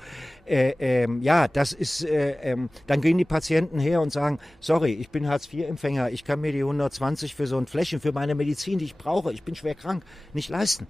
Äh, ähm, ja, das ist, äh, ähm, dann gehen die Patienten her und sagen, sorry, ich bin Hartz-IV-Empfänger, ich kann mir die 120 für so ein Fläschchen, für meine Medizin, die ich brauche, ich bin schwer krank, nicht leisten.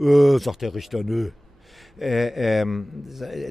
Äh, sagt der Richter, nö, äh, ähm,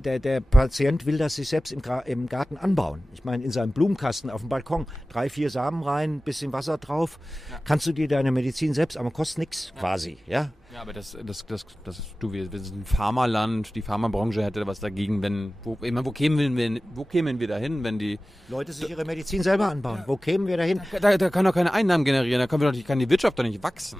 der, der, Patient will das sich selbst im, im, Garten anbauen. Ich meine, in seinem Blumenkasten auf dem Balkon drei, vier Samen rein, bisschen Wasser drauf, ja. kannst du dir deine Medizin selbst, aber kostet nichts ja. quasi, ja. Ja, aber das, das, das, das, du, wir, wir sind ein Pharmaland, die Pharmabranche hätte was dagegen, wenn, wo, ich meine, wo kämen wir, wo kämen wir dahin, wenn die Leute sich ihre Medizin selber anbauen? Wo kämen wir dahin? Da, da, da kann doch keine Einnahmen generieren, da kann, wir doch, kann die Wirtschaft doch nicht wachsen.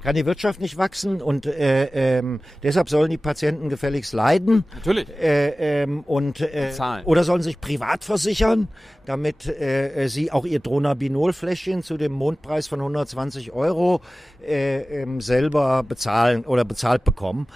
Kann die Wirtschaft nicht wachsen und äh, ähm, deshalb sollen die Patienten gefälligst leiden. Natürlich. Äh, ähm, und äh, Zahlen. oder sollen sich privat versichern, damit äh, sie auch ihr Dronabinol-Fläschchen zu dem Mondpreis von 120 Euro äh, ähm, selber bezahlen oder bezahlt bekommen,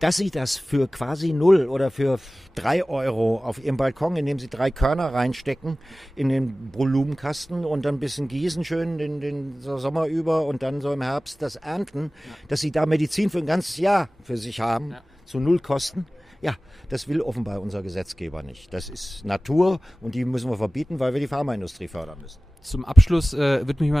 dass sie das für quasi null oder für drei Euro auf ihrem Balkon, indem sie drei Körner reinstecken in den Volumenkasten und dann ein bisschen gießen schön den, den Sommer über und dann so im Herbst das ernten, ja. dass sie da Medizin für ein ganzes Jahr für sich haben, ja. zu null Kosten. Ja, das will offenbar unser Gesetzgeber nicht. Das ist Natur und die müssen wir verbieten, weil wir die Pharmaindustrie fördern müssen. Zum Abschluss äh, würde mich mal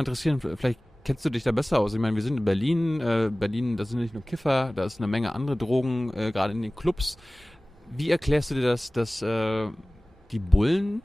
interessieren, vielleicht kennst du dich da besser aus? Ich meine, wir sind in Berlin. Äh, Berlin, da sind nicht nur Kiffer, da ist eine Menge andere Drogen, äh, gerade in den Clubs. Wie erklärst du dir das, dass äh, die Bullen,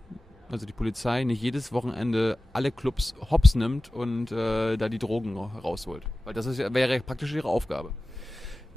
also die Polizei, nicht jedes Wochenende alle Clubs hops nimmt und äh, da die Drogen rausholt? Weil das ist, wäre praktisch ihre Aufgabe.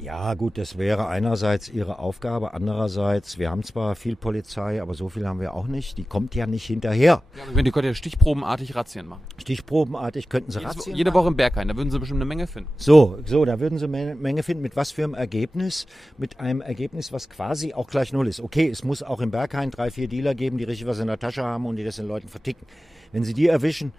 Ja, gut, das wäre einerseits ihre Aufgabe. Andererseits, wir haben zwar viel Polizei, aber so viel haben wir auch nicht. Die kommt ja nicht hinterher. Ja, aber die könnten ja stichprobenartig Razzien machen. Stichprobenartig könnten sie Jedes, Razzien Jede machen. Woche im Berghain, da würden sie bestimmt eine Menge finden. So, so, da würden sie eine Menge finden. Mit was für einem Ergebnis? Mit einem Ergebnis, was quasi auch gleich null ist. Okay, es muss auch im Berghain drei, vier Dealer geben, die richtig was in der Tasche haben und die das den Leuten verticken. Wenn sie die erwischen,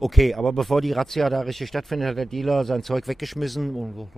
okay, aber bevor die Razzia da richtig stattfindet, hat der Dealer sein Zeug weggeschmissen und,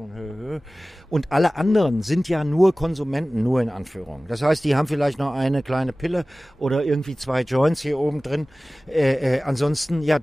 und alle anderen sind ja nur Konsumenten, nur in Anführung. Das heißt, die haben vielleicht noch eine kleine Pille oder irgendwie zwei Joints hier oben drin. Äh, äh, ansonsten, ja,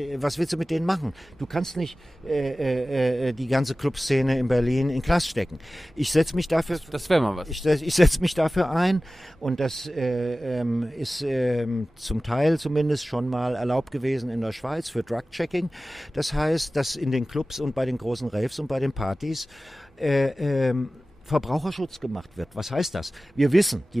was willst du mit denen machen? Du kannst nicht äh, äh, die ganze Clubszene in Berlin in Knast stecken. Ich setze mich dafür. Das wäre mal was. Ich, ich setze mich dafür ein und das äh, ähm, ist ähm, zum Teil zumindest schon mal erlaubt gewesen in der Schweiz für Drug-Checking. Das heißt, dass in den Clubs und bei den großen Raves und bei den Partys äh, ähm, Verbraucherschutz gemacht wird. Was heißt das? Wir wissen, die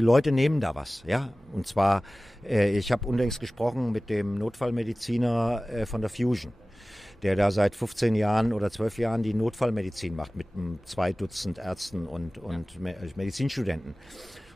Leute nehmen da was, ja. Und zwar, äh, ich habe unlängst gesprochen mit dem Notfallmediziner äh, von der Fusion, der da seit 15 Jahren oder 12 Jahren die Notfallmedizin macht mit zwei Dutzend Ärzten und, und ja. Medizinstudenten.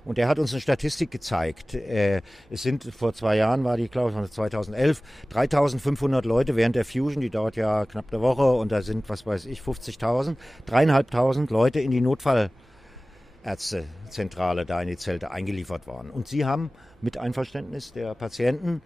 Und der hat uns eine Statistik gezeigt. Äh, es sind vor zwei Jahren, war die, glaube ich, 2011, 3500 Leute während der Fusion, die dauert ja knapp eine Woche und da sind, was weiß ich, 50.000, dreieinhalbtausend Leute in die Notfallärztezentrale da in die Zelte eingeliefert worden. Und sie haben mit Einverständnis der Patienten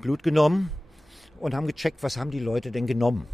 Blut genommen und haben gecheckt, was haben die Leute denn genommen.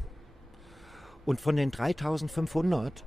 Und von den 3500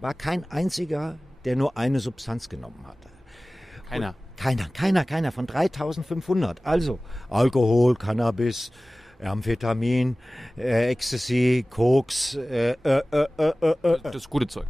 war kein einziger, der nur eine Substanz genommen hatte. Keiner. Keiner, keiner, keiner von 3500. Also Alkohol, Cannabis, Amphetamin, äh, Ecstasy, Koks, äh, äh, das gute Zeug.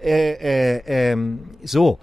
ähm, so,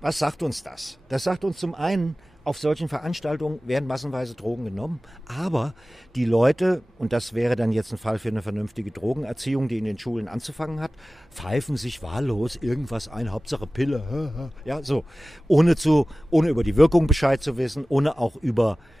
was sagt uns das? Das sagt uns zum einen, auf solchen Veranstaltungen werden massenweise Drogen genommen, aber die Leute, und das wäre dann jetzt ein Fall für eine vernünftige Drogenerziehung, die in den Schulen anzufangen hat, pfeifen sich wahllos irgendwas ein, Hauptsache Pille, ja, so, ohne zu, ohne über die Wirkung Bescheid zu wissen, ohne auch über äh,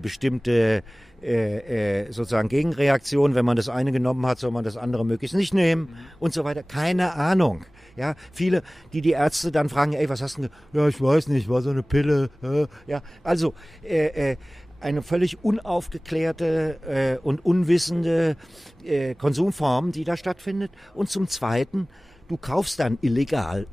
bestimmte äh, äh, sozusagen Gegenreaktionen. Wenn man das eine genommen hat, soll man das andere möglichst nicht nehmen mhm. und so weiter. Keine Ahnung. Ja, viele, die die Ärzte dann fragen, ey, was hast du? Ja, ich weiß nicht, war so eine Pille. Äh, ja, also äh, äh, eine völlig unaufgeklärte äh, und unwissende äh, Konsumform, die da stattfindet. Und zum Zweiten, du kaufst dann illegal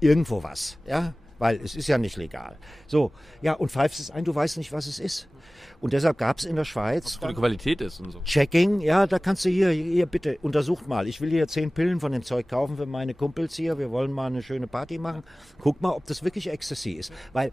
irgendwo was, ja, weil es ist ja nicht legal. So, ja, und pfeifst es ein, du weißt nicht, was es ist. Und deshalb gab es in der Schweiz. Was Qualität ist und so. Checking, ja, da kannst du hier, hier bitte, untersucht mal. Ich will hier zehn Pillen von dem Zeug kaufen für meine Kumpels hier. Wir wollen mal eine schöne Party machen. Guck mal, ob das wirklich Ecstasy ist. Weil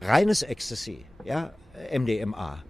reines Ecstasy, ja, MDMA,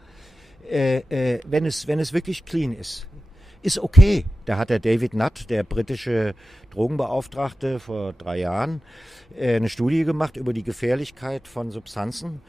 äh, äh, wenn, es, wenn es wirklich clean ist, ist okay. Da hat der David Nutt, der britische Drogenbeauftragte, vor drei Jahren äh, eine Studie gemacht über die Gefährlichkeit von Substanzen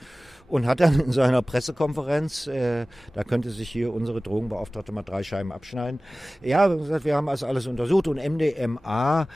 und hat dann in seiner Pressekonferenz, äh, da könnte sich hier unsere Drogenbeauftragte mal drei Scheiben abschneiden, ja, gesagt, wir haben also alles untersucht und MDMA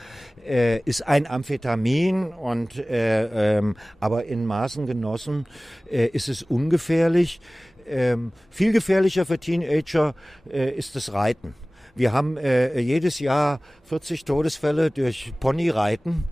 äh, ist ein Amphetamin und äh, ähm, aber in Maßen genossen äh, ist es ungefährlich. Ähm, viel gefährlicher für Teenager äh, ist das Reiten. Wir haben äh, jedes Jahr 40 Todesfälle durch Ponyreiten,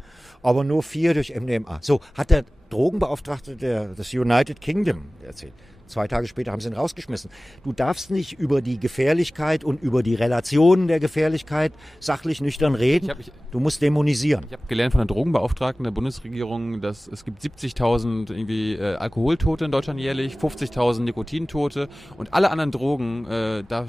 aber nur vier durch MDMA. So hat der Drogenbeauftragte der, des United Kingdom erzählt. Zwei Tage später haben sie ihn rausgeschmissen. Du darfst nicht über die Gefährlichkeit und über die Relationen der Gefährlichkeit sachlich nüchtern reden. Ich ich, du musst dämonisieren. Ich habe gelernt von der Drogenbeauftragten der Bundesregierung, dass es gibt 70.000 irgendwie äh, Alkoholtote in Deutschland jährlich, 50.000 Nikotintote und alle anderen Drogen, äh, da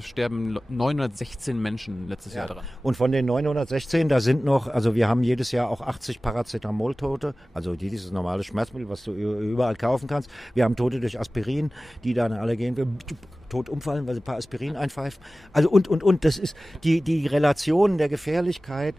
sterben 916 Menschen letztes ja. Jahr dran. Und von den 916, da sind noch, also wir haben jedes Jahr auch 80 Paracetamol-Tote, also dieses normale Schmerzmittel, was du überall kaufen kannst. Wir haben Tote durch Aspirin die dann alle gehen, tot umfallen, weil sie ein paar Aspirin einpfeifen. Also und, und, und. Das ist die, die Relation der Gefährlichkeit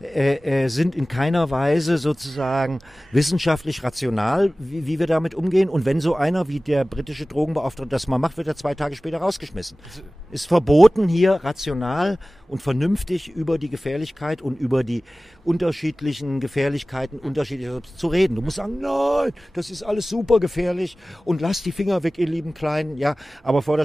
äh, äh, sind in keiner Weise sozusagen wissenschaftlich rational, wie, wie, wir damit umgehen. Und wenn so einer wie der britische Drogenbeauftragte das mal macht, wird er zwei Tage später rausgeschmissen. Also Ist verboten, hier rational und vernünftig über die Gefährlichkeit und über die unterschiedlichen Gefährlichkeiten unterschiedlicher zu reden. Du musst sagen, nein, das ist alles super gefährlich und lass die Finger weg, ihr lieben Kleinen. Ja, aber vor der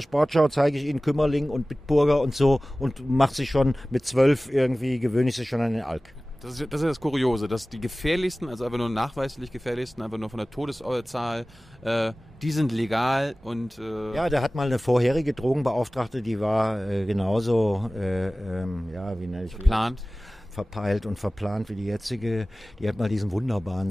Sportschau zeige ich Ihnen Kümmerling und Bitburger und so und mach sich schon mit zwölf irgendwie, gewöhne ich sich schon an den Alk. Das ist, das ist das Kuriose, dass die gefährlichsten, also einfach nur nachweislich gefährlichsten, einfach nur von der Todeszahl, äh, die sind legal und. Äh ja, der hat mal eine vorherige Drogenbeauftragte, die war äh, genauso, äh, ähm, ja, wie nenne ich Verplant. Verpeilt und verplant wie die jetzige. Die hat mal diesen wunderbaren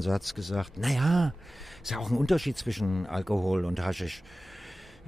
Satz gesagt: Naja, ist ja auch ein Unterschied zwischen Alkohol und Haschisch.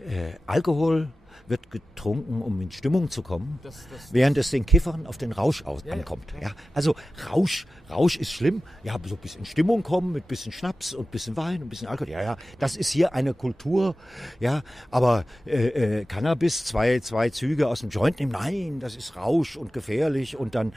Äh, Alkohol wird getrunken, um in Stimmung zu kommen, das, das, während es den Kiffern auf den Rausch aus ja, ankommt. Ja. ja. Also Rausch, Rausch ist schlimm. Ja, so ein bisschen Stimmung kommen mit bisschen Schnaps und bisschen Wein und bisschen Alkohol. Ja, ja, das ist hier eine Kultur. Ja, aber äh, äh, Cannabis, zwei, zwei Züge aus dem Joint nehmen, nein, das ist Rausch und gefährlich und dann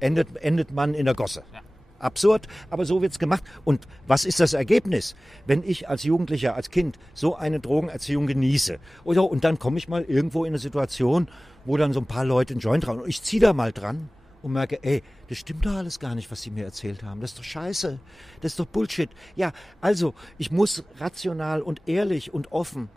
endet, endet man in der Gosse. Ja absurd, aber so wird es gemacht. Und was ist das Ergebnis, wenn ich als Jugendlicher, als Kind so eine Drogenerziehung genieße? Oder, und dann komme ich mal irgendwo in eine Situation, wo dann so ein paar Leute einen Joint rauchen und ich ziehe da mal dran und merke, ey, das stimmt doch alles gar nicht, was sie mir erzählt haben. Das ist doch scheiße. Das ist doch Bullshit. Ja, also, ich muss rational und ehrlich und offen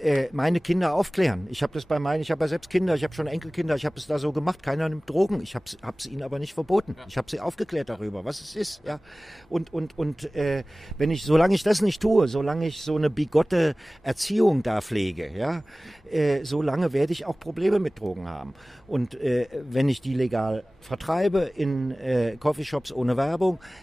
äh, meine Kinder aufklären. Ich habe das bei meinen, ich habe ja selbst Kinder, ich habe schon Enkelkinder, ich habe es da so gemacht. Keiner nimmt Drogen. Ich habe es ihnen aber nicht verboten. Ja. Ich habe sie aufgeklärt darüber, was es ist. Ja, und und und äh, wenn ich, solange ich das nicht tue, solange ich so eine bigotte Erziehung da pflege, ja, äh, solange werde ich auch Probleme mit Drogen haben. Und äh, wenn ich die legal vertreibe in äh, Coffeeshops ohne Werbung,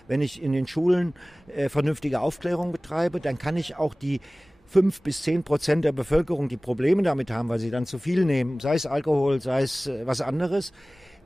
wenn ich in den Schulen äh, vernünftige Aufklärung betreibe, dann kann ich auch die fünf bis zehn Prozent der Bevölkerung, die Probleme damit haben, weil sie dann zu viel nehmen, sei es Alkohol, sei es äh, was anderes,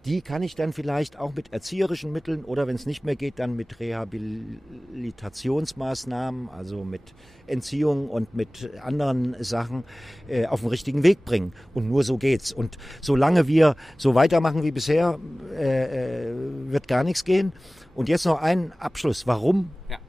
die kann ich dann vielleicht auch mit erzieherischen Mitteln oder wenn es nicht mehr geht, dann mit Rehabilitationsmaßnahmen, also mit Entziehung und mit anderen Sachen äh, auf den richtigen Weg bringen. Und nur so geht's. Und solange wir so weitermachen wie bisher, äh, äh, wird gar nichts gehen. Und jetzt noch ein Abschluss. Warum? Ja.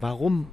Warum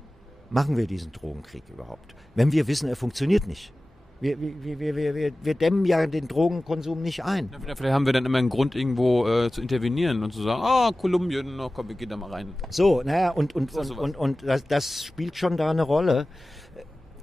machen wir diesen Drogenkrieg überhaupt? wenn wir wissen, er funktioniert nicht. Wir, wir, wir, wir, wir dämmen ja den Drogenkonsum nicht ein. Ja, vielleicht haben wir dann immer einen Grund, irgendwo äh, zu intervenieren und zu sagen, ah, Kolumbien, oh, komm, wir gehen da mal rein. So, naja, und, und, und, und, und das, das, spielt schon da eine Rolle.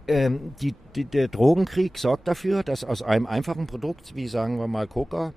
Ähm, die, die, der Drogenkrieg sorgt dafür, dass aus einem einfachen Produkt, wie sagen wir mal Coca,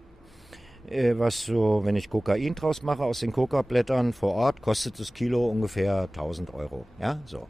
äh, was so, wenn ich Kokain draus mache, aus den Coca-Blättern vor Ort, kostet das Kilo ungefähr 1000 Euro. Ja, so.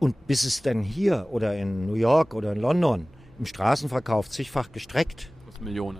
Und bis es dann hier oder in New York oder in London im Straßenverkauf zigfach gestreckt. Was Millionen?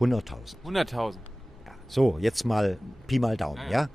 100.000. 100.000. Ja, so, jetzt mal Pi mal Daumen, ja, ja.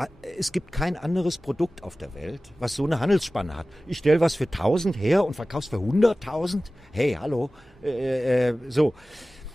Ah, es gibt kein anderes Produkt auf der Welt, was so eine Handelsspanne hat. Ich stelle was für 1000 her und verkaufe es für 100.000. Hey, hallo. Äh, äh, so.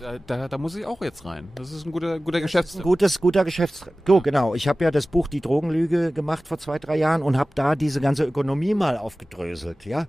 Da, da, da, muss ich auch jetzt rein. Das ist ein guter, guter Geschäfts... Ein gutes, guter Geschäfts... So, genau. Ich habe ja das Buch Die Drogenlüge gemacht vor zwei, drei Jahren und habe da diese ganze Ökonomie mal aufgedröselt, ja.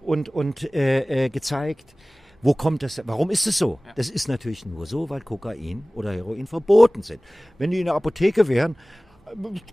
Und, und äh, äh, gezeigt, wo kommt das, warum ist es so? Ja. Das ist natürlich nur so, weil Kokain oder Heroin verboten sind. Wenn die in der Apotheke wären,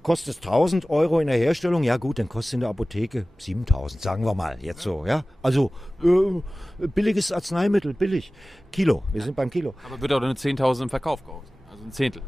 kostet es 1000 Euro in der Herstellung, ja gut, dann kostet in der Apotheke 7000, sagen wir mal, jetzt so, ja. Also äh, billiges Arzneimittel, billig. Kilo, wir sind beim Kilo. Aber wird auch eine 10.000 im Verkauf gekostet, also ein Zehntel.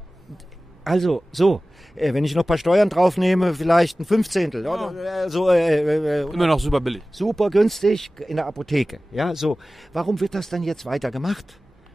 Also, so, äh, wenn ich noch ein paar Steuern draufnehme, vielleicht ein Fünfzehntel. Ja. Oder, äh, so, äh, äh, Immer noch super billig. Super günstig in der Apotheke. Ja, so. Warum wird das dann jetzt weiter gemacht?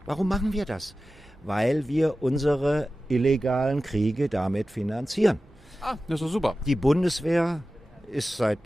Warum machen wir das? Weil wir unsere illegalen Kriege damit finanzieren. Ah, das ist super. Die Bundeswehr ist seit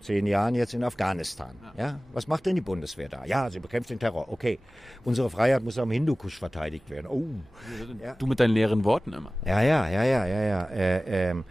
zehn Jahren jetzt in Afghanistan. Ja. ja. Was macht denn die Bundeswehr da? Ja, sie bekämpft den Terror. Okay. Unsere Freiheit muss am Hindukusch verteidigt werden. Oh. Ja. Du mit deinen leeren Worten immer. Ja, ja, ja, ja, ja, ja. Äh, ähm.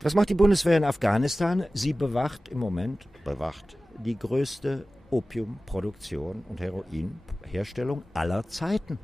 Was macht die Bundeswehr in Afghanistan? Sie bewacht im Moment, bewacht die größte Opiumproduktion und Heroinherstellung aller Zeiten.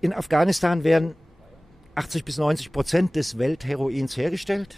In Afghanistan werden 80 bis 90 Prozent des Weltheroins hergestellt.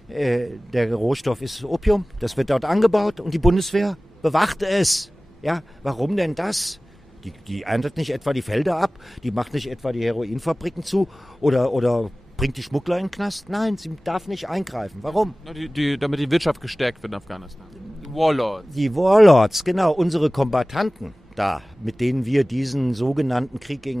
Äh, der Rohstoff ist Opium, das wird dort angebaut und die Bundeswehr bewacht es. Ja, warum denn das? Die, die erntet nicht etwa die Felder ab, die macht nicht etwa die Heroinfabriken zu oder, oder bringt die Schmuggler in den Knast? Nein, sie darf nicht eingreifen. Warum? Die, die, damit die Wirtschaft gestärkt wird in Afghanistan. Die Warlords. Die Warlords, genau, unsere Kombattanten da, mit denen wir diesen sogenannten Krieg gegen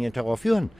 den Terror führen,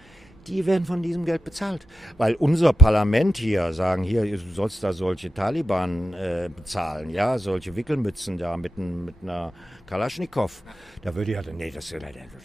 die werden von diesem Geld bezahlt. Weil unser Parlament hier sagen, hier, du sollst da solche Taliban äh, bezahlen, ja, solche Wickelmützen da mit, mit einer Kalaschnikow. Da würde ja, nee, das,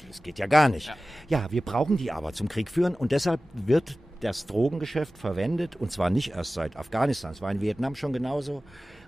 das geht ja gar nicht. Ja. ja, wir brauchen die aber zum Krieg führen und deshalb wird das Drogengeschäft verwendet und zwar nicht erst seit Afghanistan, es war in Vietnam schon genauso.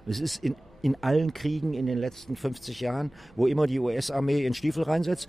Es ist in, in allen Kriegen in den letzten 50 Jahren, wo immer die US-Armee in Stiefel reinsetzt,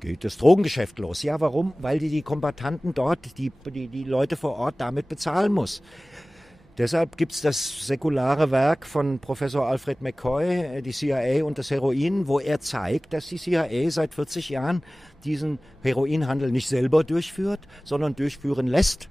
geht das Drogengeschäft los. Ja, warum? Weil die die Kombattanten dort, die, die, die Leute vor Ort damit bezahlen muss. Deshalb gibt es das säkulare Werk von Professor Alfred McCoy, äh, die CIA und das Heroin, wo er zeigt, dass die CIA seit 40 Jahren diesen Heroinhandel nicht selber durchführt, sondern durchführen lässt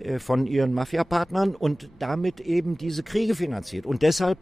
äh, von ihren Mafiapartnern und damit eben diese Kriege finanziert. Und deshalb,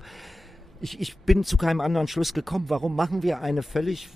ich, ich bin zu keinem anderen Schluss gekommen, warum machen wir eine völlig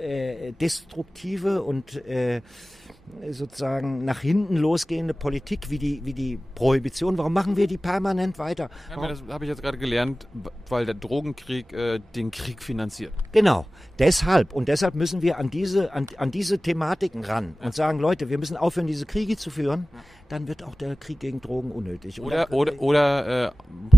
äh, destruktive und äh, sozusagen nach hinten losgehende Politik wie die, wie die Prohibition, warum machen wir die permanent weiter? Ja, das habe ich jetzt gerade gelernt, weil der Drogenkrieg äh, den Krieg finanziert. Genau, deshalb. Und deshalb müssen wir an diese, an, an diese Thematiken ran ja. und sagen, Leute, wir müssen aufhören, diese Kriege zu führen. Ja. Dann wird auch der Krieg gegen Drogen unnötig. Oder, oder, oder äh,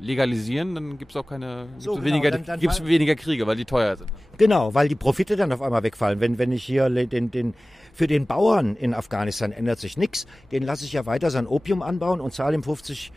legalisieren, dann gibt es auch keine, so, genau, weniger, dann, dann gibt's weniger Kriege, weil die teuer sind. Genau, weil die Profite dann auf einmal wegfallen. Wenn, wenn ich hier den, den, für den Bauern in Afghanistan ändert sich nichts. Den lasse ich ja weiter sein Opium anbauen und zahle ihm 50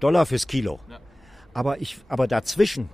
Dollar fürs Kilo. Ja. Aber, ich, aber dazwischen,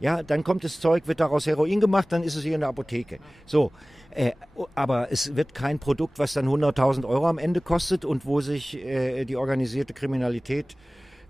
ja, dann kommt das Zeug, wird daraus Heroin gemacht, dann ist es hier in der Apotheke. So, äh, aber es wird kein Produkt, was dann 100.000 Euro am Ende kostet und wo sich äh, die organisierte Kriminalität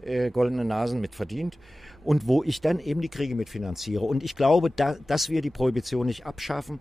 äh, goldene Nasen mit verdient und wo ich dann eben die Kriege mitfinanziere. Und ich glaube, da, dass wir die Prohibition nicht abschaffen,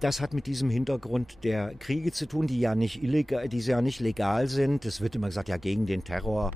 das hat mit diesem Hintergrund der Kriege zu tun, die ja nicht illegal, die ja nicht legal sind. Es wird immer gesagt, ja gegen den Terror.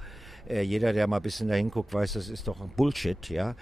Äh, jeder, der mal ein bisschen dahin guckt, weiß, das ist doch Bullshit, ja.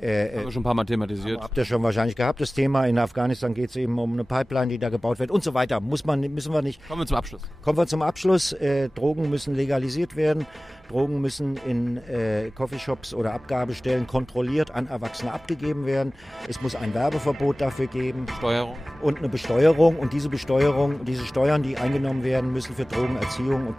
Äh, Haben wir schon ein paar Mal thematisiert. Habt ihr schon wahrscheinlich gehabt, das Thema. In Afghanistan geht es eben um eine Pipeline, die da gebaut wird und so weiter. Muss man, müssen wir nicht. Kommen wir zum Abschluss. Kommen wir zum Abschluss. Äh, Drogen müssen legalisiert werden. Drogen müssen in äh, Coffeeshops oder Abgabestellen kontrolliert an Erwachsene abgegeben werden. Es muss ein Werbeverbot dafür geben. Steuerung. Und eine Besteuerung. Und diese Besteuerung, diese Steuern, die eingenommen werden, müssen für Drogenerziehung und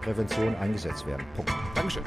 Prävention eingesetzt werden. Punkt. Dankeschön.